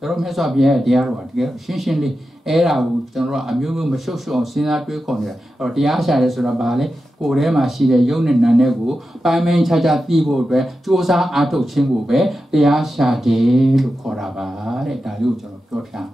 တို့မြတ်စွာဘုရားရဲ့တရားတော်ကတကယ်ရှင်းရှင်းလေးအဲ့ဒါကိုကျွန်တော်တို့အမျိုးမျိုးမရှုပ်ရှုပ်အောင်စဉ်းစားတွေးခေါ်နေတာအဲ့တော့တရားရှာရဲဆိုတာဘာလဲကိုယ်ထဲမှာရှိတဲ့ယုံနဲ့နာနဲ့ကိုပိုင်မင်းခြားခြားသိဖို့အတွက်စ조사အားထုတ်ခြင်းကိုပဲတရားရှာတယ်လို့ခေါ်တာပါတဲ့ဒါလေးကိုကျွန်တော်ပြောထား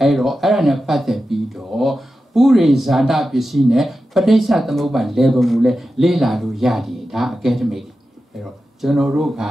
အဲ့တော့အဲ့ဒါနဲ့ပတ်သက်ပြီးတော့ပုရိဇာတပစ္စည်းနဲ့ပဋိစ္စသမုပ္ပါ level ကိုလည်းလေ့လာလို့ရတယ်ဒါ academic အဲ့တော့ကျွန်တော်တို့က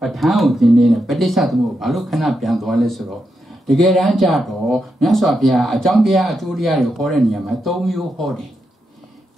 ပဋ္ဌာန်းကိုသင်နေတဲ့ပဋိစ္စသမုပ္ပါဘာလို့ခဏပြန်သွားလဲဆိုတော့တကယ်တမ်းကျတော့မြတ်စွာဘုရားအကြောင်းတရားအကျိုးတရားတွေဟောတဲ့နေရာမှာ၃မျိုးဟောတယ်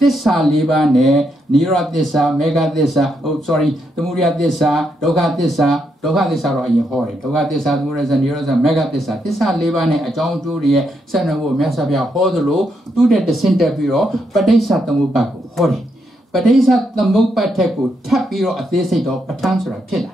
သစ္စာ၄ပါးနဲ့နိရောဓသစ္စာမေဃသစ္စာဟို sorry သမုဒယသစ္စာဒုက္ခသစ္စာ ဒုက္ခသစ္စာတော့အရင်ဟောတယ်ဒုက္ခသစ္စာသမုဒယသစ္စာနိရောဓသစ္စာမေဃသစ္စာသစ္စာ၄ပါးနဲ့အကြောင်းအကျိုးတွေရဲ့ဆက်နွယ်ဖို့မြတ်စွာဘုရားဟောသလိုသူ့တဲ့တဆင့်တက်ပြီးတော့ပဋိစ္စသမုပ္ပါကိုဟောတယ်ပဋိစ္စသမုပ္ပါထက်ကိုထပ်ပြီးတော့အသေးစိတ်တော့ပဋ္ဌာန်းဆိုတာဖြစ်လာ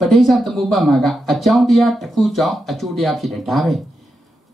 ပဋိစ္စသမုပ္ပါမှာကအကြောင်းတရားတစ်ခုကြောင့်အကျိုးတရားဖြစ်တယ်ဒါပဲ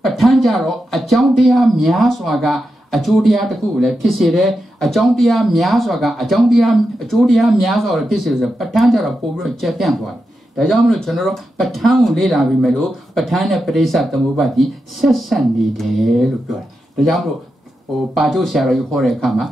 ပဋ္ဌာန်းကြတော့အကြောင်းတရားများစွာကအကျိုးတရားတစ်ခုကိုလည်းဖြစ်စေတယ်အကြောင်းတရားများစွာကအကြောင်းတရားအကျိုးတရားများစွာကိုဖြစ်စေဆိုပဋ္ဌာန်းကြတော့ပို့ပြီးတော့ကျက်ပြန့်သွားတယ် ဒါကြောင့်မလို့ကျွန်တော်တို့ပဋ္ဌာန်းကိုလေ့လာပြီးမယ်လို့ပဋ္ဌာန်းနဲ့ပရိစ္ဆသမုပ္ပါဒ်ဒီဆက်ဆက်နေတယ်လို့ပြောတယ်ဒါကြောင့်မလို့ဟိုပါကျုပ်ဆရာတော်ကြီးဟောတဲ့အခါမှာ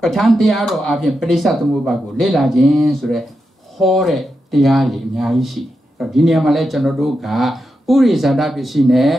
ပဋ္ဌာန်းတရားတော်အပြင်ပရိစ္ဆသမုပ္ပါဒ်ကိုလေ့လာခြင်းဆိုတဲ့ဟောတဲ့တရားကြီးအများကြီးရှိတယ်အဲ့တော့ဒီနေရာမှာလဲကျွန်တော်တို့ကပုရိသတာပစ္စည်းနဲ့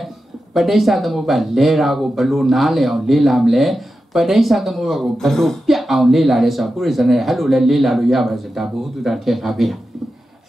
ပဋိစ္စသမုပ္ပါလဲတာကိုဘယ်လိုနားလည်အောင်လေ့လာမလဲပဋိစ္စသမုပ္ပါကိုဘယ်လိုပြတ်အောင်လေ့လာလဲဆိုတော့ပုရိသနဲ့အဲ့လိုလဲလေ့လာလို့ရပါဆိုဒါဘုဟုတုတထည့်ထားပေးတာ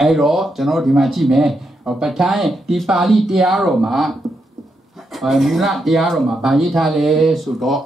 အဲ့တော့ကျွန်တော်ဒီမှာကြည့်မယ်ပဋ္ဌာန်းရဲ့ဒီပါဠိတရားတော်မှာအဲမူလတရားတော်မှာဗာရေးထားလဲဆိုတော့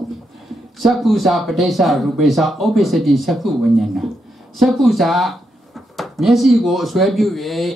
သက္ကုစာပဋိစ္စရူပေစာဥပ္ပစ္စတိသက္ကုဝိညာဏသက္ကုစာမျက်စိကိုအစွဲပြု၍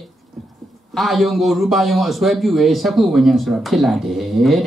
အာယုံကိုရူပယုံအစွဲပြု၍သက္ကုဝိညာဉ်ဆိုတာဖြစ်လာတယ်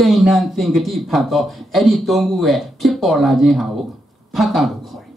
တဲ့တိဏ္ဏသင်္ကတိဖတ်တော့အဲ့ဒီသုံးခုရဲ့ဖြစ်ပေါ်လာခြင်းဟာကိုဖတ်တာလို့ခေါ်တယ်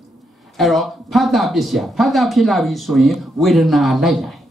အဲ့တော့ ဖတ်တာပစ္စယဖတ်တာဖြစ်လာပြီဆိုရင်ဝေဒနာလိုက်လာတယ်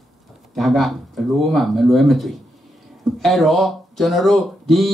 ဒါကဘလို့မှမလွဲမသွေအဲ့တော့ကျွန်တော်တို့ဒီ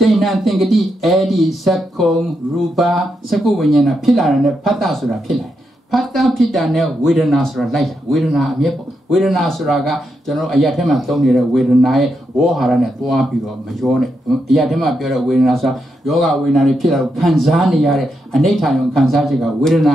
တိဏ္ဏသင်္ကတိအဲ့ဒီသက္ကုံရူပသက္ကုဝိညာဉ်ဖြစ်လာတဲ့ဖတ်တာဆိုတာဖြစ်လာတယ်ဖတ်တာဖြစ်တာနဲ့ဝေဒနာဆိုတာလိုက်တာဝေဒနာအမြဲပေါ့ဝေဒနာဆိုတာကကျွန်တော်အရာထဲမှာသုံးနေတဲ့ဝေဒနာရဲ့ဝေါ်ဟာရနဲ့တွားပြီးတော့မရောနဲ့အရာထဲမှာပြောတဲ့ဝေဒနာဆိုတာယောဂဝေဒနာတွေဖြစ်လာတော့ခံစားနေရတဲ့အနိဋ္ဌာယုံခံစားချက်ကဝေဒနာ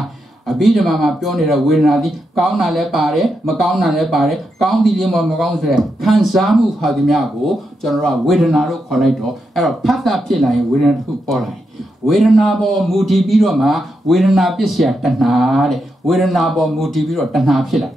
အဘိဓမ္မာမှာပြောနေတဲ့ဝေဒနာသည်ကောင်းတာလည်းပါတယ်မကောင်းတာလည်းပါတယ်ကောင်းသည်လည်းမကောင်းဆိုတဲ့ခံစားမှုဟာဒီများကိုကျွန်တော်တို့ဝေဒနာလို့ခေါ်လိုက်တော့အဲ့တော့ဖတ်တာဖြစ်လာရင်ဝေဒနာတစ်ခုပေါ်လာတယ်ဝေဒနာပေါ်မူတည်ပြီးတော့မှဝေဒနာပစ္စယတဏှာတဲ့ဝေဒနာပေါ်မူတည်ပြီးတော့တဏှာဖြစ်လာ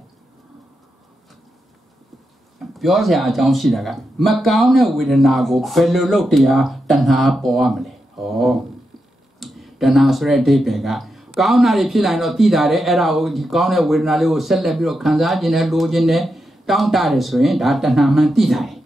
ပြောစရာအကြောင်းရှိတာကမကောင်းတဲ့ဝေဒနာကိုဘယ်လိုလုပ်တရားတဏှာပေါ်ရမလဲဟောတဏှာဆိုတဲ့အဓိပ္ပာယ်က ကောင်းတာတွေဖြစ်လာရင်တော့သိတာတယ်အဲ့ဒါကိုဒီကောင်းတဲ့ဝေဒနာလေးကိုဆက်လက်ပြီးတော့ခံစားခြင်းနဲ့လိုခြင်းနဲ့တောင်းတတယ်ဆိုရင်ဒါတဏှာမှန်သိတာတယ်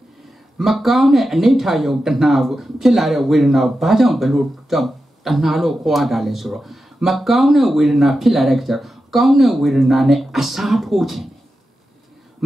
မကောင်းတဲ့အနိဋ္ဌာယုံတဏှာကိုဖြစ်လာတဲ့ဝေဒနာကိုဘာကြောင့်ဘယ်လိုကြောင့်တဏှာလို့ခေါ်ရတာလဲဆိုတော့မကောင်းတဲ့ဝေဒနာဖြစ်လာတဲ့အခါကျတော့ကောင်းတဲ့ဝေဒနာနဲ့အစားထိုးခြင်း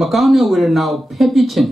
မကောင်းတဲ့ဝေဒနာကိုဖယ်ပစ်ခြင်း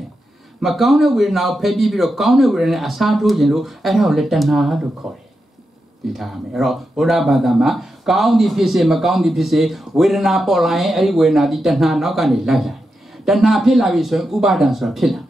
မကောင်းတဲ့ဝေဒနာကိုဖယ်ပစ်ပြီးတော့ကောင်းတဲ့ဝေဒနာနဲ့အစားထိုးခြင်းလို့အဲ့ဒါကိုလက်တဏှာလို့ခေါ်တယ်ဒီ သိထားရမယ်အဲ့တော့ဘုရားဘာသာမှာကောင်းသည်ဖြစ်စေမကောင်းသည်ဖြစ်စေဝေဒနာပေါ်လာရင်အဲ့ဒီဝေဒနာဒီတဏှာနောက်ကနေလိုက်လာတဏှာဖြစ်လာပြီဆိုရင်ဥပါဒံဆိုတာဖြစ်လာ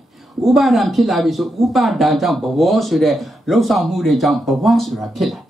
ဥပါဒံဖြစ်လာပြီဆိုဥပါဒံကြောင့်ဘဝဆိုတဲ့လှုပ်ဆောင်မှုတွေကြောင့်ဘဝဆိုတာဖြစ်လာ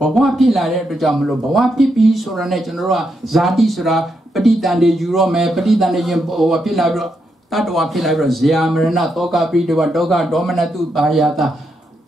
ဘဝဖြစ်လာတဲ့အတွက်ကြောင့်မလို့ဘဝဖြစ်ပြီဆိုတာနဲ့ကျွန်တော်တို့ကဇာတိဆိုတာပဋိတန်တွေယူရောမယ်ပဋိတန်တွေရင်ဘဝဖြစ်လာပြီးတော့တတဝဖြစ်လာပြီးတော့ဇေယမရဏတောကပိတဝတောကဒေါမနတုပါယတာ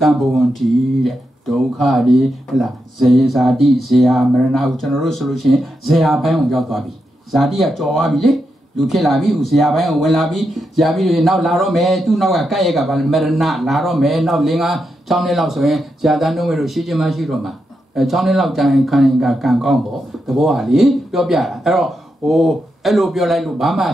တံဘဝန္တိတဲ့ ဒုက္ခတွေဟဲ့လားဇေဇာတိဇေယမရဏကိုကျွန်တော်တို့ဆိုလို့ရှိရင်ဇေယဘိုင်းကိုရောက်သွားပြီဇာတိကကြော်သွားပြီလေလူဖြစ်လာပြီဥဇေယဘိုင်းကိုဝင်လာပြီဇာပြီးတော့နောက်လာတော့မယ်သူ့နောက်ကကန့်ရက်ကဘာလဲမရဏလာတော့မယ်နောက်လင်္ကာ6နှစ်လောက်ဆိုရင်ဇာတန်တို့မျိုးရှိချင်းမရှိတော့မှာအဲ6နှစ်လောက်ကြာရင်ခံရင်ကကံကောင်းပေါ့သဘောကလေပြောပြတာအဲ့တော့ဟိုအဲ့လိုပြောလိုက်လို့ဘာမှ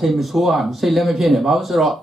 စိတ်မဆိုးရဘူးစိတ်လည်းမဖြစ်နဲ့ဘာလို့ဆိုတော့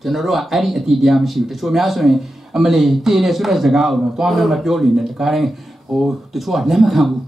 ကျွန်တော်တို့ကအဲ့ဒီအတိတရားမရှိဘူးတချို့များဆိုရင် အမလီတည်နေဆိုတဲ့စကားကိုတော့တွားမမပြောနေနဲ့တကားတိုင်းဟိုတချို့ကလက်မခံဘူး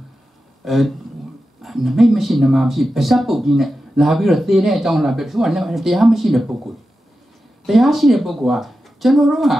အဲနမိတ်မရှိနမမရှိပါဇက်ပုတ်ကြီးနဲ့လာပြီးတော့တည်တဲ့အကြောင်းလာပြတချို့ကလက်တရားမရှိတဲ့ပုဂ္ဂိုလ်တရားရှိတဲ့ပုဂ္ဂိုလ်ကကျွန်တော်တို့က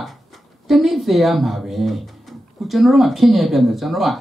တနေ့သေးရမှာပဲခုကျွန်တော်တို့ကဖြစ်နေပြန်တယ်ကျွန်တော်တို့က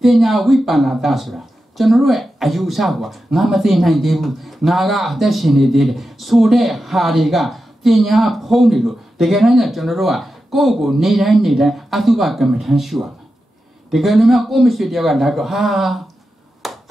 ပညာဝိပန္နတာဆိုတာကျွန်တော်တို့ရဲ့အယူဆကွာငါမသိနိုင်သေးဘူးငါကအသက်ရှင်နေသေးတယ်ဆိုတဲ့ဟာတွေကပညာဖုံးနေလို့တကယ်တမ်းကျကျွန်တော်တို့က ကိုယ့်ကိုနေတိုင်းနေတိုင်းအတုပကမ္မထမ်းရှုရမှာတကယ်လို့များကိုယ့်မရှိတယောက်ကလာတော့ဟာ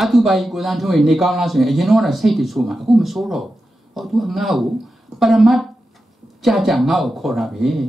အတုပကြီးကိုယ်စံထုံးရင်နေကောင်းလားဆိုရင်အရင်တော့စိတ်တဆိုးမှာအခုမဆိုးတော့ဟော तू ကငါ့ကိုပရမတ်ကြကြငါ့ကိုခေါ်တာပဲအဲ့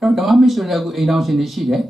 တော့ဓမ္မမရှိလည်းအခုအိမ်တော်ရှင်တွေရှိတယ်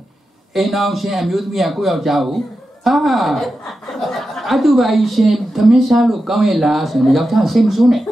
အိမ်တော်ရှင်အမျိုးသမီးကကိုယ့်ယောက်ျားကို ဟာအတုပါကြီးရှင်သမင်းစားလို့ကောင်းရဲ့လားဆိုရင်ယောက်ျားစိတ်မဆိုးနဲ့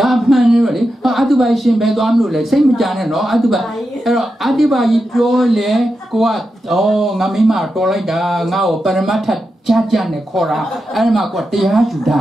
ဒါမှန်နေတော့လေဟာအတုပါကြီးရှင်ပဲသွားမလို့လေစိတ်မကြနဲ့နော်အတုပါအဲ့တော့အတုပါကြီးပြောလေကိုကအော်ငါမိမတော်လိုက်တာငါ့ကိုပရမတ်ထကြကြနဲ့ခေါ်တာအဲ့ဒီမှာကိုတရားယူတာ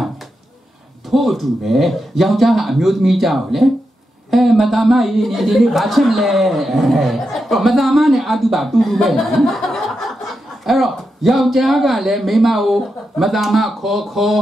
ထို့အတူပဲယောက်ျားဟာအမျိုးသမီးကြောက်လေအဲမတမကြီးနေဒီနေ့ဘာချက်မလဲအဲမတမနဲ့အတုပါတူတူပဲ အဲ့တော့ယောက်ျားကလည်းမိန်းမကိုမသားမခေါ်ခေါ်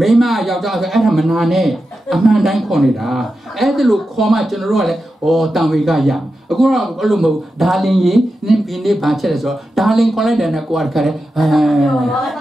မိန်းမယောက်ျားဆိုအဲ့ဒါမနာနဲ့အမှန်တိုင်းခေါ်နေတာအဲ့ဒါလို့ခေါ်မှကျွန်တော်တို့ကလည်းဩတံဝေကရအခုတော့အဲ့လိုမဟုတ်ဒါလင်ရင်နင်းပြင်းနေဘာချက်လဲဆိုတော့ဒါလင်ခေါ်လိုက်တယ်နဲ့ကိုကတခါတည်းအဲ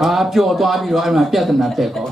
အာပျော်သွားပြီးတော့အဲ့မှာပြဿနာတက်ကော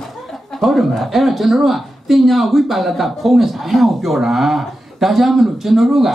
ဟုတ်တယ်မလားအဲ့တော့ကျွန်တော်တို့ကတင်ညာဝိပါလတဖုံးနေစားအဲ့ဒါကိုပြောတာဒါကြောင့်မလို့ကျွန်တော်တို့က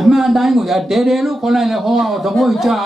အမှန်တိုင်းကိုရဒဲဒဲလို့ခေါ်လိုက်လဲဟောသဘောကြာ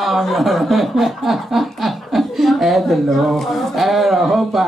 အဲ့ဒါလို့အဲ့တော့ဟုတ်ပါ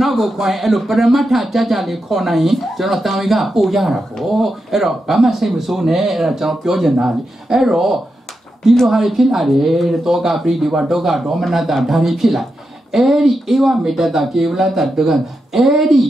နောက်ကိုခွင်အဲ့လိုပရမတ်ထကြကြလေးခေါ်နိုင်ရင်ကျွန်တော်တန်ဝေကပို့ရတာပေါ့အဲ့တော့ဘာမှစိတ်မဆိုးနဲ့အဲ့ဒါကျွန်တော်ပြောချင်တာလေအဲ့တော့ဒီလိုဟာတွေဖြစ်လာတယ်တောကပရိဒီဝဒုက္ခဒေါမနတဒါတွေဖြစ်လာအဲ့ဒီဧဝမေတ္တကေဝလတ္တဒုက္ခအဲ့ဒီ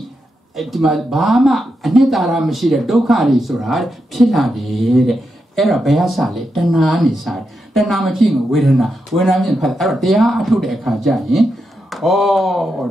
ဒီမှာဘာမှအနှစ်သာရမရှိတဲ့ဒုက္ခတွေဆိုတာဖြစ်လာတယ်တဲ့ အဲ့တော့ဘယ်ဟာစလဲတဏှာနေစားတဏှာမဖြစ်ရင်ဝေဒနာဝေဒနာဖြစ်ဖတ်အဲ့တော့တရားအထုတ်တဲ့အခါကျရင်ဩ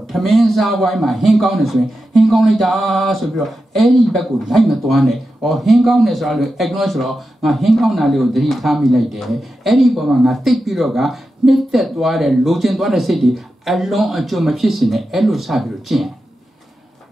ထမင်းစားဝိုင်းမှာဟင်းကောင်းတယ်ဆိုရင်ဟင်းကောင်းလိုက်တာဆိုပြီးတော့အဲ့ဒီဘက်ကိုလိုက်မသွားနဲ့ဩဟင်းကောင်းတယ်ဆိုတာလို့ acknowledge ဆိုတော့ငါဟင်းကောင်းတာလေးကိုသတိထားမိလိုက်တယ်အဲ့ဒီပုံမှာငါတိတ်ပြီးတော့ကနှစ်သက်သွားတဲ့လိုချင်သွားတဲ့စိတ်တွေအလုံးအကျုံမဖြစ်စင်နဲ့အဲ့လိုစပြီးတော့ကျင့်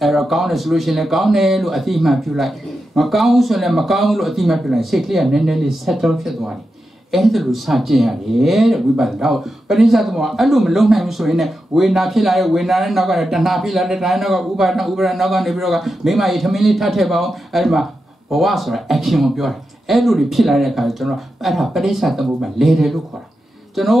အဲ့တော့ကောင်းတယ်ဆိုလို့ရှိရင်လည်းကောင်းတယ်လို့အတိအမှန်ပြုလိုက် မကောင်းဘူးဆိုရင်လည်းမကောင်းဘူးလို့အတိအမှန်ပြုလိုက်စိတ်ကလေးကနည်းနည်းလေး settle ဖြစ်သွားတယ်အဲ့ဒါလိုစကြင်ရတယ်တဲ့ဝိပဿနာတော့ပရိစ္ဆသမအဲ့လိုမလုံနိုင်ဘူးဆိုရင်လည်းဝေနာဖြစ်လာတဲ့ဝေနာနဲ့နောက်ကတဏှာဖြစ်လာတဲ့တဏှာနောက်ကဥပါဒနာဥပါဒနာနောက်ကနေပြီးတော့မိမကြီးထမင်းလေးထပ်ထည့်ပါအောင်အဲ့ဒီမှာဘဝဆိုတာ action ကိုပြောတာအဲ့လိုတွေဖြစ်လာတဲ့အခါကျွန်တော်အဲ့ဒါပရိစ္ဆသမုပ္ပါလဲတယ်လို့ခေါ်တာကျွန်တော်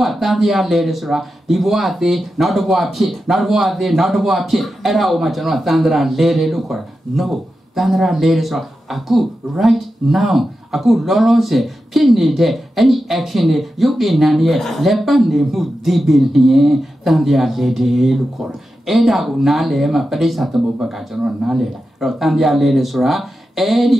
ကတန်တရားလဲတယ်ဆိုတာဒီဘဝသေးနောက်တစ်ဘဝဖြစ်နောက်တစ်ဘဝသေးနောက်တစ်ဘဝဖြစ်အဲ့ဒါကိုမှကျွန်တော်ကတန်တရားလဲတယ်လို့ခေါ်တာ no တန်တရားလဲတယ်ဆိုတာ အခု right now အခုလောလောဆယ်ဖြစ်နေတဲ့အဲ့ဒီ action တွေရုပ်တည်နာနေရဲ့လက်ပတ်နေမှုဒီပင်လျင်တန်တရားလဲတယ်လို့ခေါ်တာအဲ့ဒါကိုနားလဲမှပဋိစ္စသမုပ္ပါကကျွန်တော်နားလဲတာအဲ့တော့တန်တရားလဲတယ်ဆိုတာအဲ့ဒီ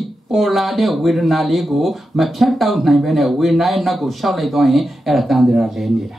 ပေါ်လာတဲ့ဝေဒနာလေးကိုမဖြတ်တောက်နိုင်ဘဲနဲ့ဝေဒနာရဲ့နောက်ကိုရှောက်လိုက်သွားရင်အဲ့ဒါတန်တရားလဲနေတာ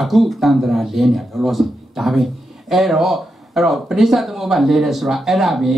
အခုတန်တရားလဲနေတာလောလောဆယ်ဒါပဲအဲ့တော့ အဲ့တော့ပဋိစ္စသမုပ္ပါလဲတယ်ဆိုတာအဲ့ဒါပဲ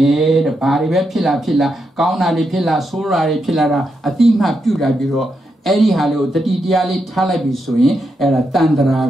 တဲ့ဘာတွေပဲဖြစ်လာဖြစ်လာကောင်းတာတွေဖြစ်လာဆိုးတာတွေဖြစ်လာတာအတိမပြုတ်လာပြီးတော့အဲ့ဒီဟာလေးကိုတတိတရားလေးထားလိုက်ပြီဆိုရင်အဲ့ဒါတန်တရာ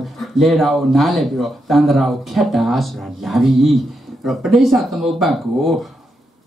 လဲတာကိုနားလဲပြီးတော့တန်တရာကိုဖြတ်တာဆိုတာလာပြီအဲ့တော့ပဋိစ္စသမုပ္ပါကို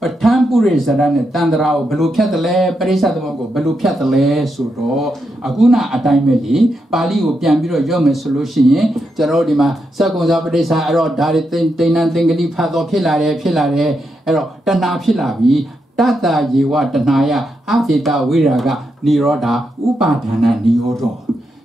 ပဋ္ဌာန်းပုရိသရနဲ့တန္တရာကိုဘယ်လိုဖြတ်တယ်လဲပရိစ္ဆသမုတ်ကိုဘယ်လိုဖြတ်တယ်လဲဆိုတော့အခုနအတိုင်းပဲလေပါဠိကိုပြန်ပြီးတော့ရော့မယ်ဆိုလို့ရှိရင်ကျွန်တော်တို့ဒီမှာစက္ကုံဇာပရိစ္ဆာအဲ့တော့ဒါတွေတိတိဏ္ဍသင်္ကတိဖတ်တော့ဖြစ်လာတယ်ဖြစ်လာတယ်အဲ့တော့တဏှာဖြစ်လာပြီတတ္တယေဝတဏှာယအဖေတဝိရာဂနိရောဓဥပါဒနာနိရောဓ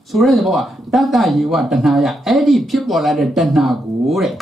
ဆိုတဲ့ဘောကတတ္တယေဝတဏှာယအဲ့ဒီဖြစ်ပေါ်လာတဲ့တဏှာကိုတဲ့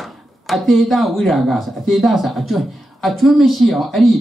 အတေတဝိရာဂဆိုအတေတဆိုအကျွမ်း အကျွမ်းမရှိအောင်အဲ့ဒီ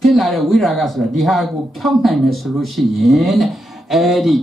ဖြစ်လာတဲ့ဝိရာဂဆိုတာဒီဟာကိုဖြောင်းနိုင်မယ်ဆိုလို့ရှိရင်တဲ့အဲ့ဒီ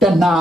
တဏှာ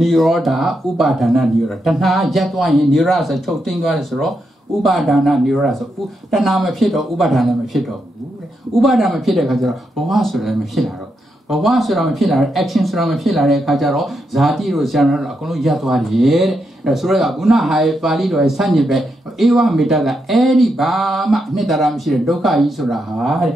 နိရောဓဥပါဒနာနိရောဓတဏှာရက်သွားရင်နိရောဓဆိုချုပ်သိမ်းသွားတယ်ဆိုတော့ဥပါဒနာနိရောဓဆိုဥတဏှာမဖြစ်တော့ဥပါဒနာမဖြစ်တော့ဘူးတဲ့ဥပါဒနာမဖြစ်တဲ့အခါကျတော့ဘဝဆိုလည်းမဖြစ်လာတော့ဘဝဆိုတာမဖြစ်လာတဲ့ action ဆိုတာမဖြစ်လာတဲ့အခါကျတော့ဇာတိတို့ဆရာတော်တို့အကုန်လုံးရပ်သွားတယ်တဲ့အဲ ဆိုတော့ခုနဟာပါဠိတော်ရဲ့ဆန့်ကျင်ဘက်အေဝမေတ္တာကအဲ့ဒီဘာမှအနှစ်သာရမရှိတဲ့ဒုက္ခကြီးဆိုတာဟာတဲ့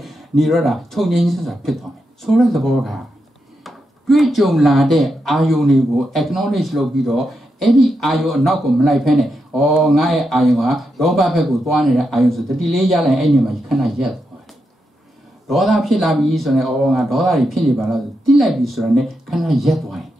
နိရောဓချုပ်ငြိမ်းဆိုတာဖြစ်သွားတယ်ဆိုတဲ့သဘောကတွေ့ကြုံလာတဲ့အာယုန်တွေကို acknowledge လုပ်ပြီးတော့အဲ့ဒီအာယုံအနောက်ကိုမလိုက်ဖဲနဲ့ဩငါရဲ့အာယုံကလောဘဘက်ကိုသွားနေတဲ့အာယုံဆိုတတိလေးရလိုက်အဲ့ဒီမှာခဏရက်သွားတယ်ဒေါသဖြစ်လာပြီဆိုရင်ဩငါဒေါသတွေဖြစ်နေပါလားဆိုတိလိုက်ပြီဆိုတော့ ਨੇ ခဏရက်သွားတယ်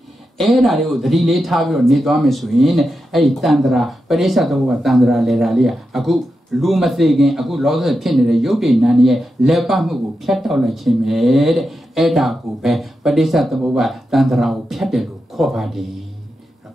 အဲ့ဒါလေးကိုတတိလေးထားပြီးတော့နေသွားမယ်ဆိုရင်တဲ့အဲ့ဒီတန်တရာပရိစ္ဆသုံးကတန်တရာလေတာလေးကအခုလူမသိခင်အခုလောဆယ်ဖြစ်နေတဲ့ရုပ်တည်နာနေရဲ့လက်ပတ်မှုကိုဖြတ်တောက်လိုက်ခြင်းပဲတဲ့အဲ့ဒါကိုပဲပရိစ္ဆသမုပ္ပါတန်တရာကိုဖြတ်တယ်လို့ခေါ်ပါတယ်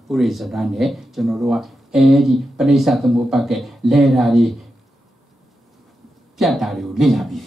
ပုရိသတနဲ့ကျွန်တော်တို့ကအဲဒီပရိစ္ဆသမုပ္ပါကလဲတာတွေပြတ်တာတွေကိုလေ့လာပြီး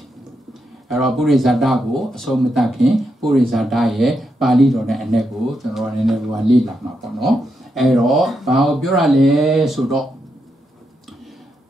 အဲ့တော့ပုရိသတကိုအဆုံးမတတ်ခင်ပုရိသတရဲ့ ပါဠိတော်နဲ့အ내ကိုကျွန်တော်တို့နည်းနည်းဟိုလေ့လာမှာပေါ့နော်အဲ့တော့ဘာကိုပြောရလဲဆိုတော့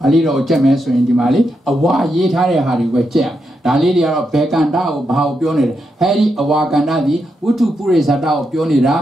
ပါဠိတော်ကိုကြက်မယ်ဆိုရင်ဒီမှာလေအဝရေးထားတဲ့ဟာတွေကိုကြက်ဒါလေးတွေကတော့ဘေကန္တကိုဘာကိုပြောနေတယ်ဟဲဒီအဝါကန္တသည်ဝိတုပုရိသတကိုပြောနေတာ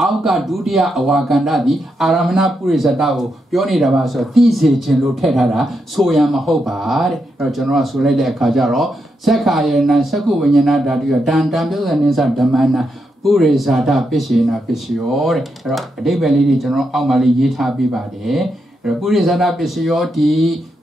အောက်ကဒုတိယအဝါကန္တသည်အာရမဏပုရိသတကိုပြောနေတာပါဆိုတော့သိစေခြင်းလို့ထည့်ထားတာဆိုရန်မဟုတ်ပါတဲ့အဲ့တော့ကျွန်တော်ကဆိုလိုက်တဲ့အခါကျတော့သက္ခာယနံသက္ကုဝိညာဏဓာတုယတန်တံပြုဇနိသဓမ္မနာ ပုရိဇာတပစ္စေနာပစ္စယောတဲ့အဲ့တော့အတိပ္ပယ်လေးတွေကျွန်တော်အောက်မှာလေးရေးထားပေးပါတယ်အဲ့တော့ပုရိဇာတပစ္စယောဒီ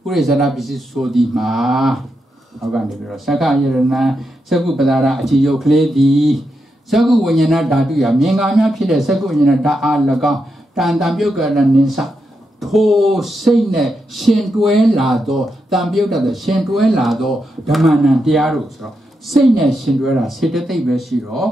ပုရိဇာတပစ္စည်းဆိုဒီမှာဟောကနေပြီးတော့သက္ခာယရဏသက္ကုပဒါရအခြေယုတ်ကလေးဒီသက္ကုဝိညာဏဓာတုယမြင်ကားများဖြစ်တဲ့သက္ကုဝိညာဏဓာအား၎င်းတန်တံပြုတ်ကရဏနိသထိုစိတ်နဲ့ရှင်တွဲလာသောတံပြုတ်တဲ့ရှင်တွဲလာသောဓမ္မနံတရားတို့ဆိုတော့စိတ်နဲ့ရှင်တွဲတာစေတသိက်ပဲရှိတော့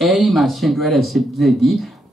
အဲဒီမှာရှင်တွဲတဲ့စေတသိက်ဒီ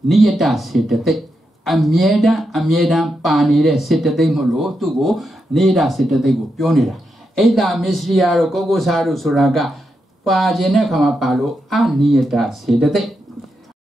နိယတစေတသိက်အမြဲတမ်းအမြဲတမ်းပါနေတဲ့စေတသိက်မလို့သူ့ကိုနေတာစေတသိက်ကိုပြောနေတာအိဒါမစ္စရိယာတို့ကိုကိုစားတို့ဆိုတာကပါခြင်းတဲ့ခါမှာပါလို့အနိယတစေတသိက်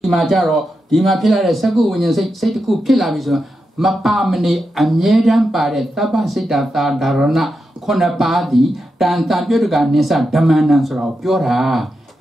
ဒီမှာကြတော့ဒီမှာဖြစ်လာတဲ့စကုဝိညာဉ်စိတ်စိတ်တစ်ခုဖြစ်လာပြီဆိုတော့မပါမနေအမြဲတမ်းပါတဲ့တပ္ပစိတ်တာသာဒါရဏခုနှစ်ပါးသည်တန်တန်ပြုတ်တကနိစ္စဓမ္မနံဆိုတာကိုပြောတာ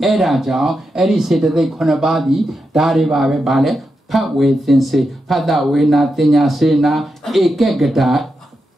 အဲ့ဒါကြောင့်အဲ့ဒီစေတသိက်ခုနှစ်ပါးသည်ဒါတွေပါပဲဗာလဲဖတ်ဝေသင်စေဖတ်တဝေနာတင်ညာစေနာဧကကတ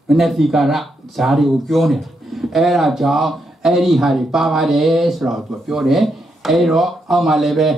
မနတိကာရဇာတွေကိုပြောနေတာအဲ့ဒါကြောင့်အဲ့ဒီဟာတွေပါပါတယ်ဆိုတော့သူပြောတယ်အဲ့တော့အောက်မှာလည်းပဲ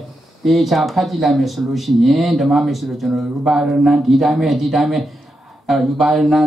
တေချာဖတ်ကြည့်လိုက်မယ်ဆိုလို့ရှိရင်ဓမ္မမေဆိုတော့ကျွန်တော်ရူပါရဏံဒီတိုင်းပဲဒီတိုင်းပဲအဲရူပါရဏံ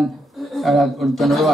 အဲကျွန်တော်တို့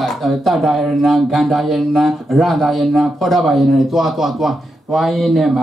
ကတတရဏံဂန္ဓာယဏံရတာယဏံဖောဓဘာယဏံတွေတွားတွား တွားတွားရင်းနဲ့မှ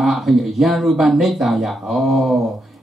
ယံရူပနိတ်တာယဩ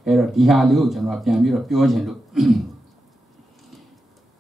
အဲ့တော့ဒီဟာလေးကိုကျွန်တော်ပြန်ပြီးတော့ပြောချင်လို့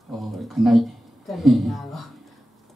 ဟောခဏတက်နေရတော့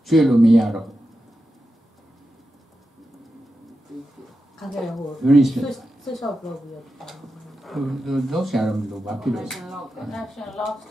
ကျွေးလို့မရတော့အခက်ဟို very strict ဆွတ်ဆော့ပြောပြီးတော့လောက်ဆရာတော့မလို့ပါဖြစ်လို့ action log connection lost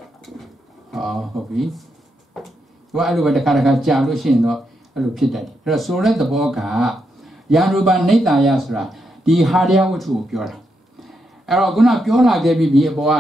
အာဟုတ်ပြီသူကအဲ့လိုပဲတစ်ခါတစ်ခါကြာလို့ရှိရင်တော့အဲ့လိုဖြစ်တတ်တယ်အဲ့တော့ဆိုတဲ့သဘောက ယန္ရူပနိတ္တယဆိုတာဒီဟာရယဝတ္ထုကိုပြောတာအဲ့တော့ခုနပြောလာခဲ့ပြီးပြီအပေါ်က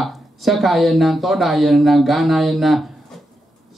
သက္ကာယနံသောတာယနံဂာနာယနံ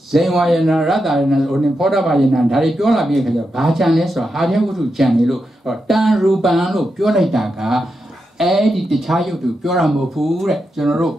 ဇေဝယနံရတ္တယနံဟိုနေဖောတဘာယနံဒါတွေပြောလာပြီးခါကျတော့ဘာကြံလဲဆိုတော့ဟာရယဝတ္ထုကြံနေလို့ဟောတန်ရူပံလို့ပြောလိုက်တာကအဲ့ဒီတခြားယုတ်သူပြောတာမဟုတ်ဘူးတဲ့ကျွန်တော်တို့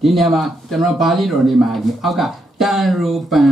ဒီနေရာမှာကျွန်တော်ပါဠိတော်လေးမှာဒီအောက်ကတန်ရူပံ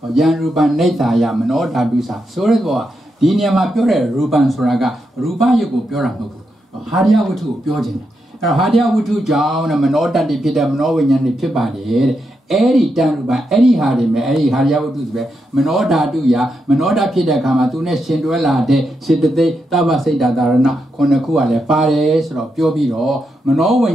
ဟောယံရူပံနေသာယမနောဓာတုစာဆိုတဲ့ဘောက ဒီနေရာမှာပြောတဲ့ရူပံဆိုတာကရူပယုတ်ကိုပြောတာမဟုတ်ဘူးဟာရယဝတ္ထုကိုပြောခြင်းတယ်အဲ့တော့ဟာရယဝတ္ထုကြောင့်နဲ့မနောတတ္တိဖြစ်တဲ့မနောဝိညာဉ်တွေဖြစ်ပါတယ်တဲ့အဲ့ဒီတန်ရူပအဲ့ဒီဟာတွေမဲ့အဲ့ဒီဟာရဝတ္ထုဆိုပဲမနောဓာတုယမနောဓာဖြစ်တဲ့အခါမှာသူနဲ့ရှင်တွဲလာတဲ့စေတသိက်တမ္ပစိတ်တာဒါရဏခုနှစ်ခုကလည်းပါတယ်ဆိုတော့ပြောပြီးတော့မနောဝိ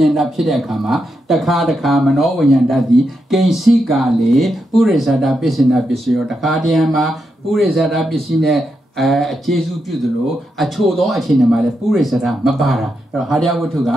ညာဏဖြစ်တဲ့အခါမှာတခါတခါမနောဝိညာဏသည်ကိဉ္စိကလေပုရိသတာပစ္စနာပစ္စယောတခါတည်းမှာပုရိသတာပစ္စည်းနဲ့ အဲအခြေစုပြုသလိုအချို့သောအချိန်တွေမှာလည်းပုရိသတာမပါတာအဲ့တော့ဟာရဝတ္ထုက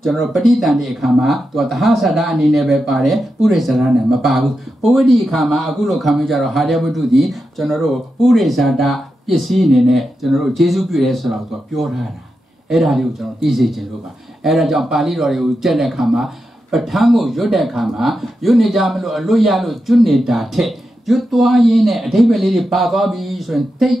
ကျွန်တော်တို့ပဋိတန်တဲ့အခါမှာသူကသဟဆဒအနေနဲ့ပဲပါတယ်ပုရိသဒနဲ့မပါဘူးပဝိတိအခါမှာအခုလိုခံမျိုးကြတော့ဟာရဝတ္ထုဒီကျွန်တော်တို့ပုရိသဒပစ္စည်းအနေနဲ့ကျွန်တော်တို့ဂျေစုပြုရဲဆိုတော့သူကပြောထားတာအဲ့ဒါလေးကိုကျွန်တော်သိစေချင်လို့ပါအဲ့ဒါကြောင့်ပါဠိတော်တွေကိုကြက်တဲ့အခါမှာပဋ္ဌာန်းကိုရွတ်တဲ့အခါမှာရွတ်နေကြမလို့အလွတ်ရလို့ကျွတ်နေတာထက် ရွတ်သွားရင်းနဲ့အထိပ္ပယ်လေးတွေပါသွားပြီဆိုရင်တိတ်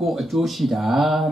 ကိုအကျိုးရှိတာ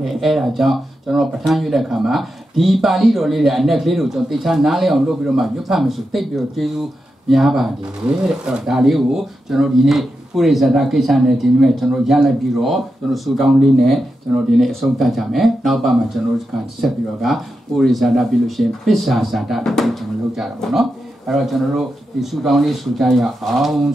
တဲ့အဲ့ဒါကြောင့်ကျွန်တော်ပဋ္ဌာန်းရွတ်တဲ့အခါမှာဒီပါဠိတော်လေးတွေအနက်ကလေးတွေကိုကျွန်တော်တေချာနားလည်အောင်လုပ်ပြီးတော့မှရွတ်ဖတ်မယ်ဆိုတိတ်ပြီးတော့ကျေးဇူးများပါတယ်တဲ့အဲ့တော့ဒါလေးကိုကျွန်တော်ဒီနေ့ပုရိသတာကိစ္စနဲ့ဒီနေ့ကျွန်တော်ရလိုက်ပြီးတော့ကျွန်တော်စူတောင်းလေးနဲ့ကျွန်တော်ဒီနေ့အဆုံးသတ်ကြမယ်နောက်ပါမှာကျွန်တော်ကဆက်ပြီးတော့ကပုရိသတာပြီးလို့ရှိရင်ပစ္ဆာဇာတာကိုကျွန်တော်လုပ်ကြတာပေါ့နော်အဲ့တော့ကျွန်တော်တို့ဒီစူတောင်းလေးစူကြရအောင်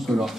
ဆိုတော့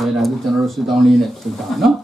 ဒါဒါဆိုကျွန်တော်တို့စူတောင်းလေးနဲ့စူတောင်းနော်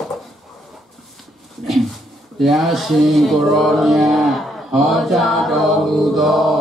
တရားရှင်ကိုရောမြတ်ဟောကြားတော်မူသော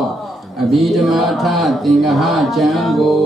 အဘိဓမ္မာထသင်္ကဟကျမ်းကို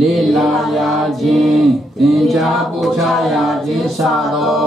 လေ့လာရခြင်းသင်ကြားပို့ချရခြင်းစသော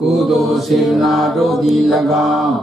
ကုသိုလ်စေနာတို့သည်၎င်း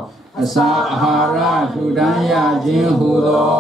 အစာအာဟာရထူတန်းရခြင်းဟူသော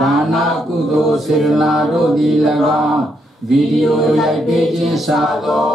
ဒါနကုသိုလ်စေနာတို့သည်၎င်း ဗီဒီယိုရိုက်ပေးခြင်းစာသော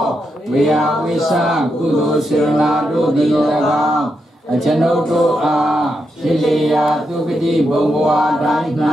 ဝေယဝိသကုသိုလ်စေနာတို့သည်၎င်းအကျွန်ုပ်တို့အားဖြစ်လျာသူကတိဘုံဘဝတိုင်း၌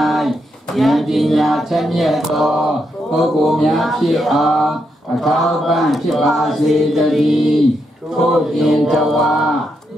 ဉာဏ်ပညာချက်မြတ်သောပုဂ္ဂိုလ်များဖြစ်အောင်အထောက်ပံ့ဖြစ်ပါစေတည်းထို့ပြင်တဝါ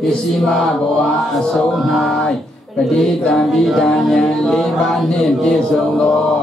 ပစ္စည်းမဘဝအဆုံး၌ပဋိသင်္ပိဒာဉာဏ်လေးပါးနှင့်ပြည့်စုံသော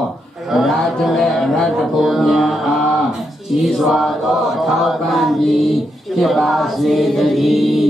အရဟတမေအရဟတဘုံညာအားကြီးစွာသောအထောက်ပံ့ပြီးဖြစ်ပါစေတည်း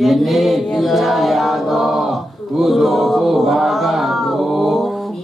ယနေ့ပြုကြရသောကုသိုလ်ဖို့ဘာကကို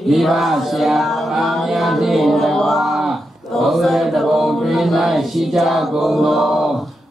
မိဘဆရာအားများနှင့်တကားဘုံရဲ့တဘုံတွင်၌ရှိကြကုန်သော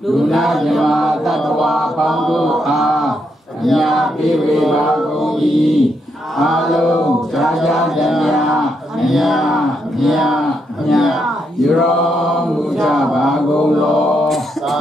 လူနာမြမတတ္တဝါပေါင်းတို့အားအမြပေးဝေပါကုန်၏အာလုံးကြာကြာတည်းများ အမြမြမြယူတော်မူကြပါကုန်လောသာ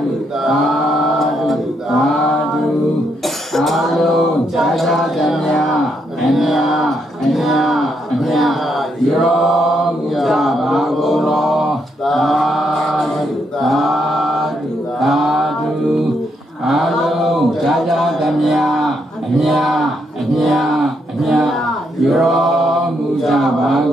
ဓုသာဓုသာဓုအာလုံးကြာကြာတည်းများအမြအမြအမြယူတော်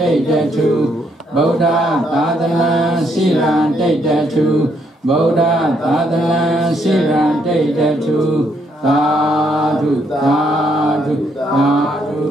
တိတ်တထုဗုဒ္ဓသာသနာစိရံတိတ်တထုဗုဒ္ဓသာသနာစိရံတိတ်တထုသာဓုသာဓုသာဓု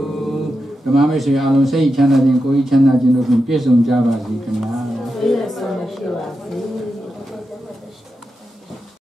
ဓမ္မမိတ်ဆွေအားလုံးစိတ်ချမ်းသာခြင်းကိုယ်ကြီးချမ်းသာခြင်းတို့ဖြင့်ပြည့်စုံကြပါစေခင်ဗျာကျေးဇူးတင်ရှိပါစေ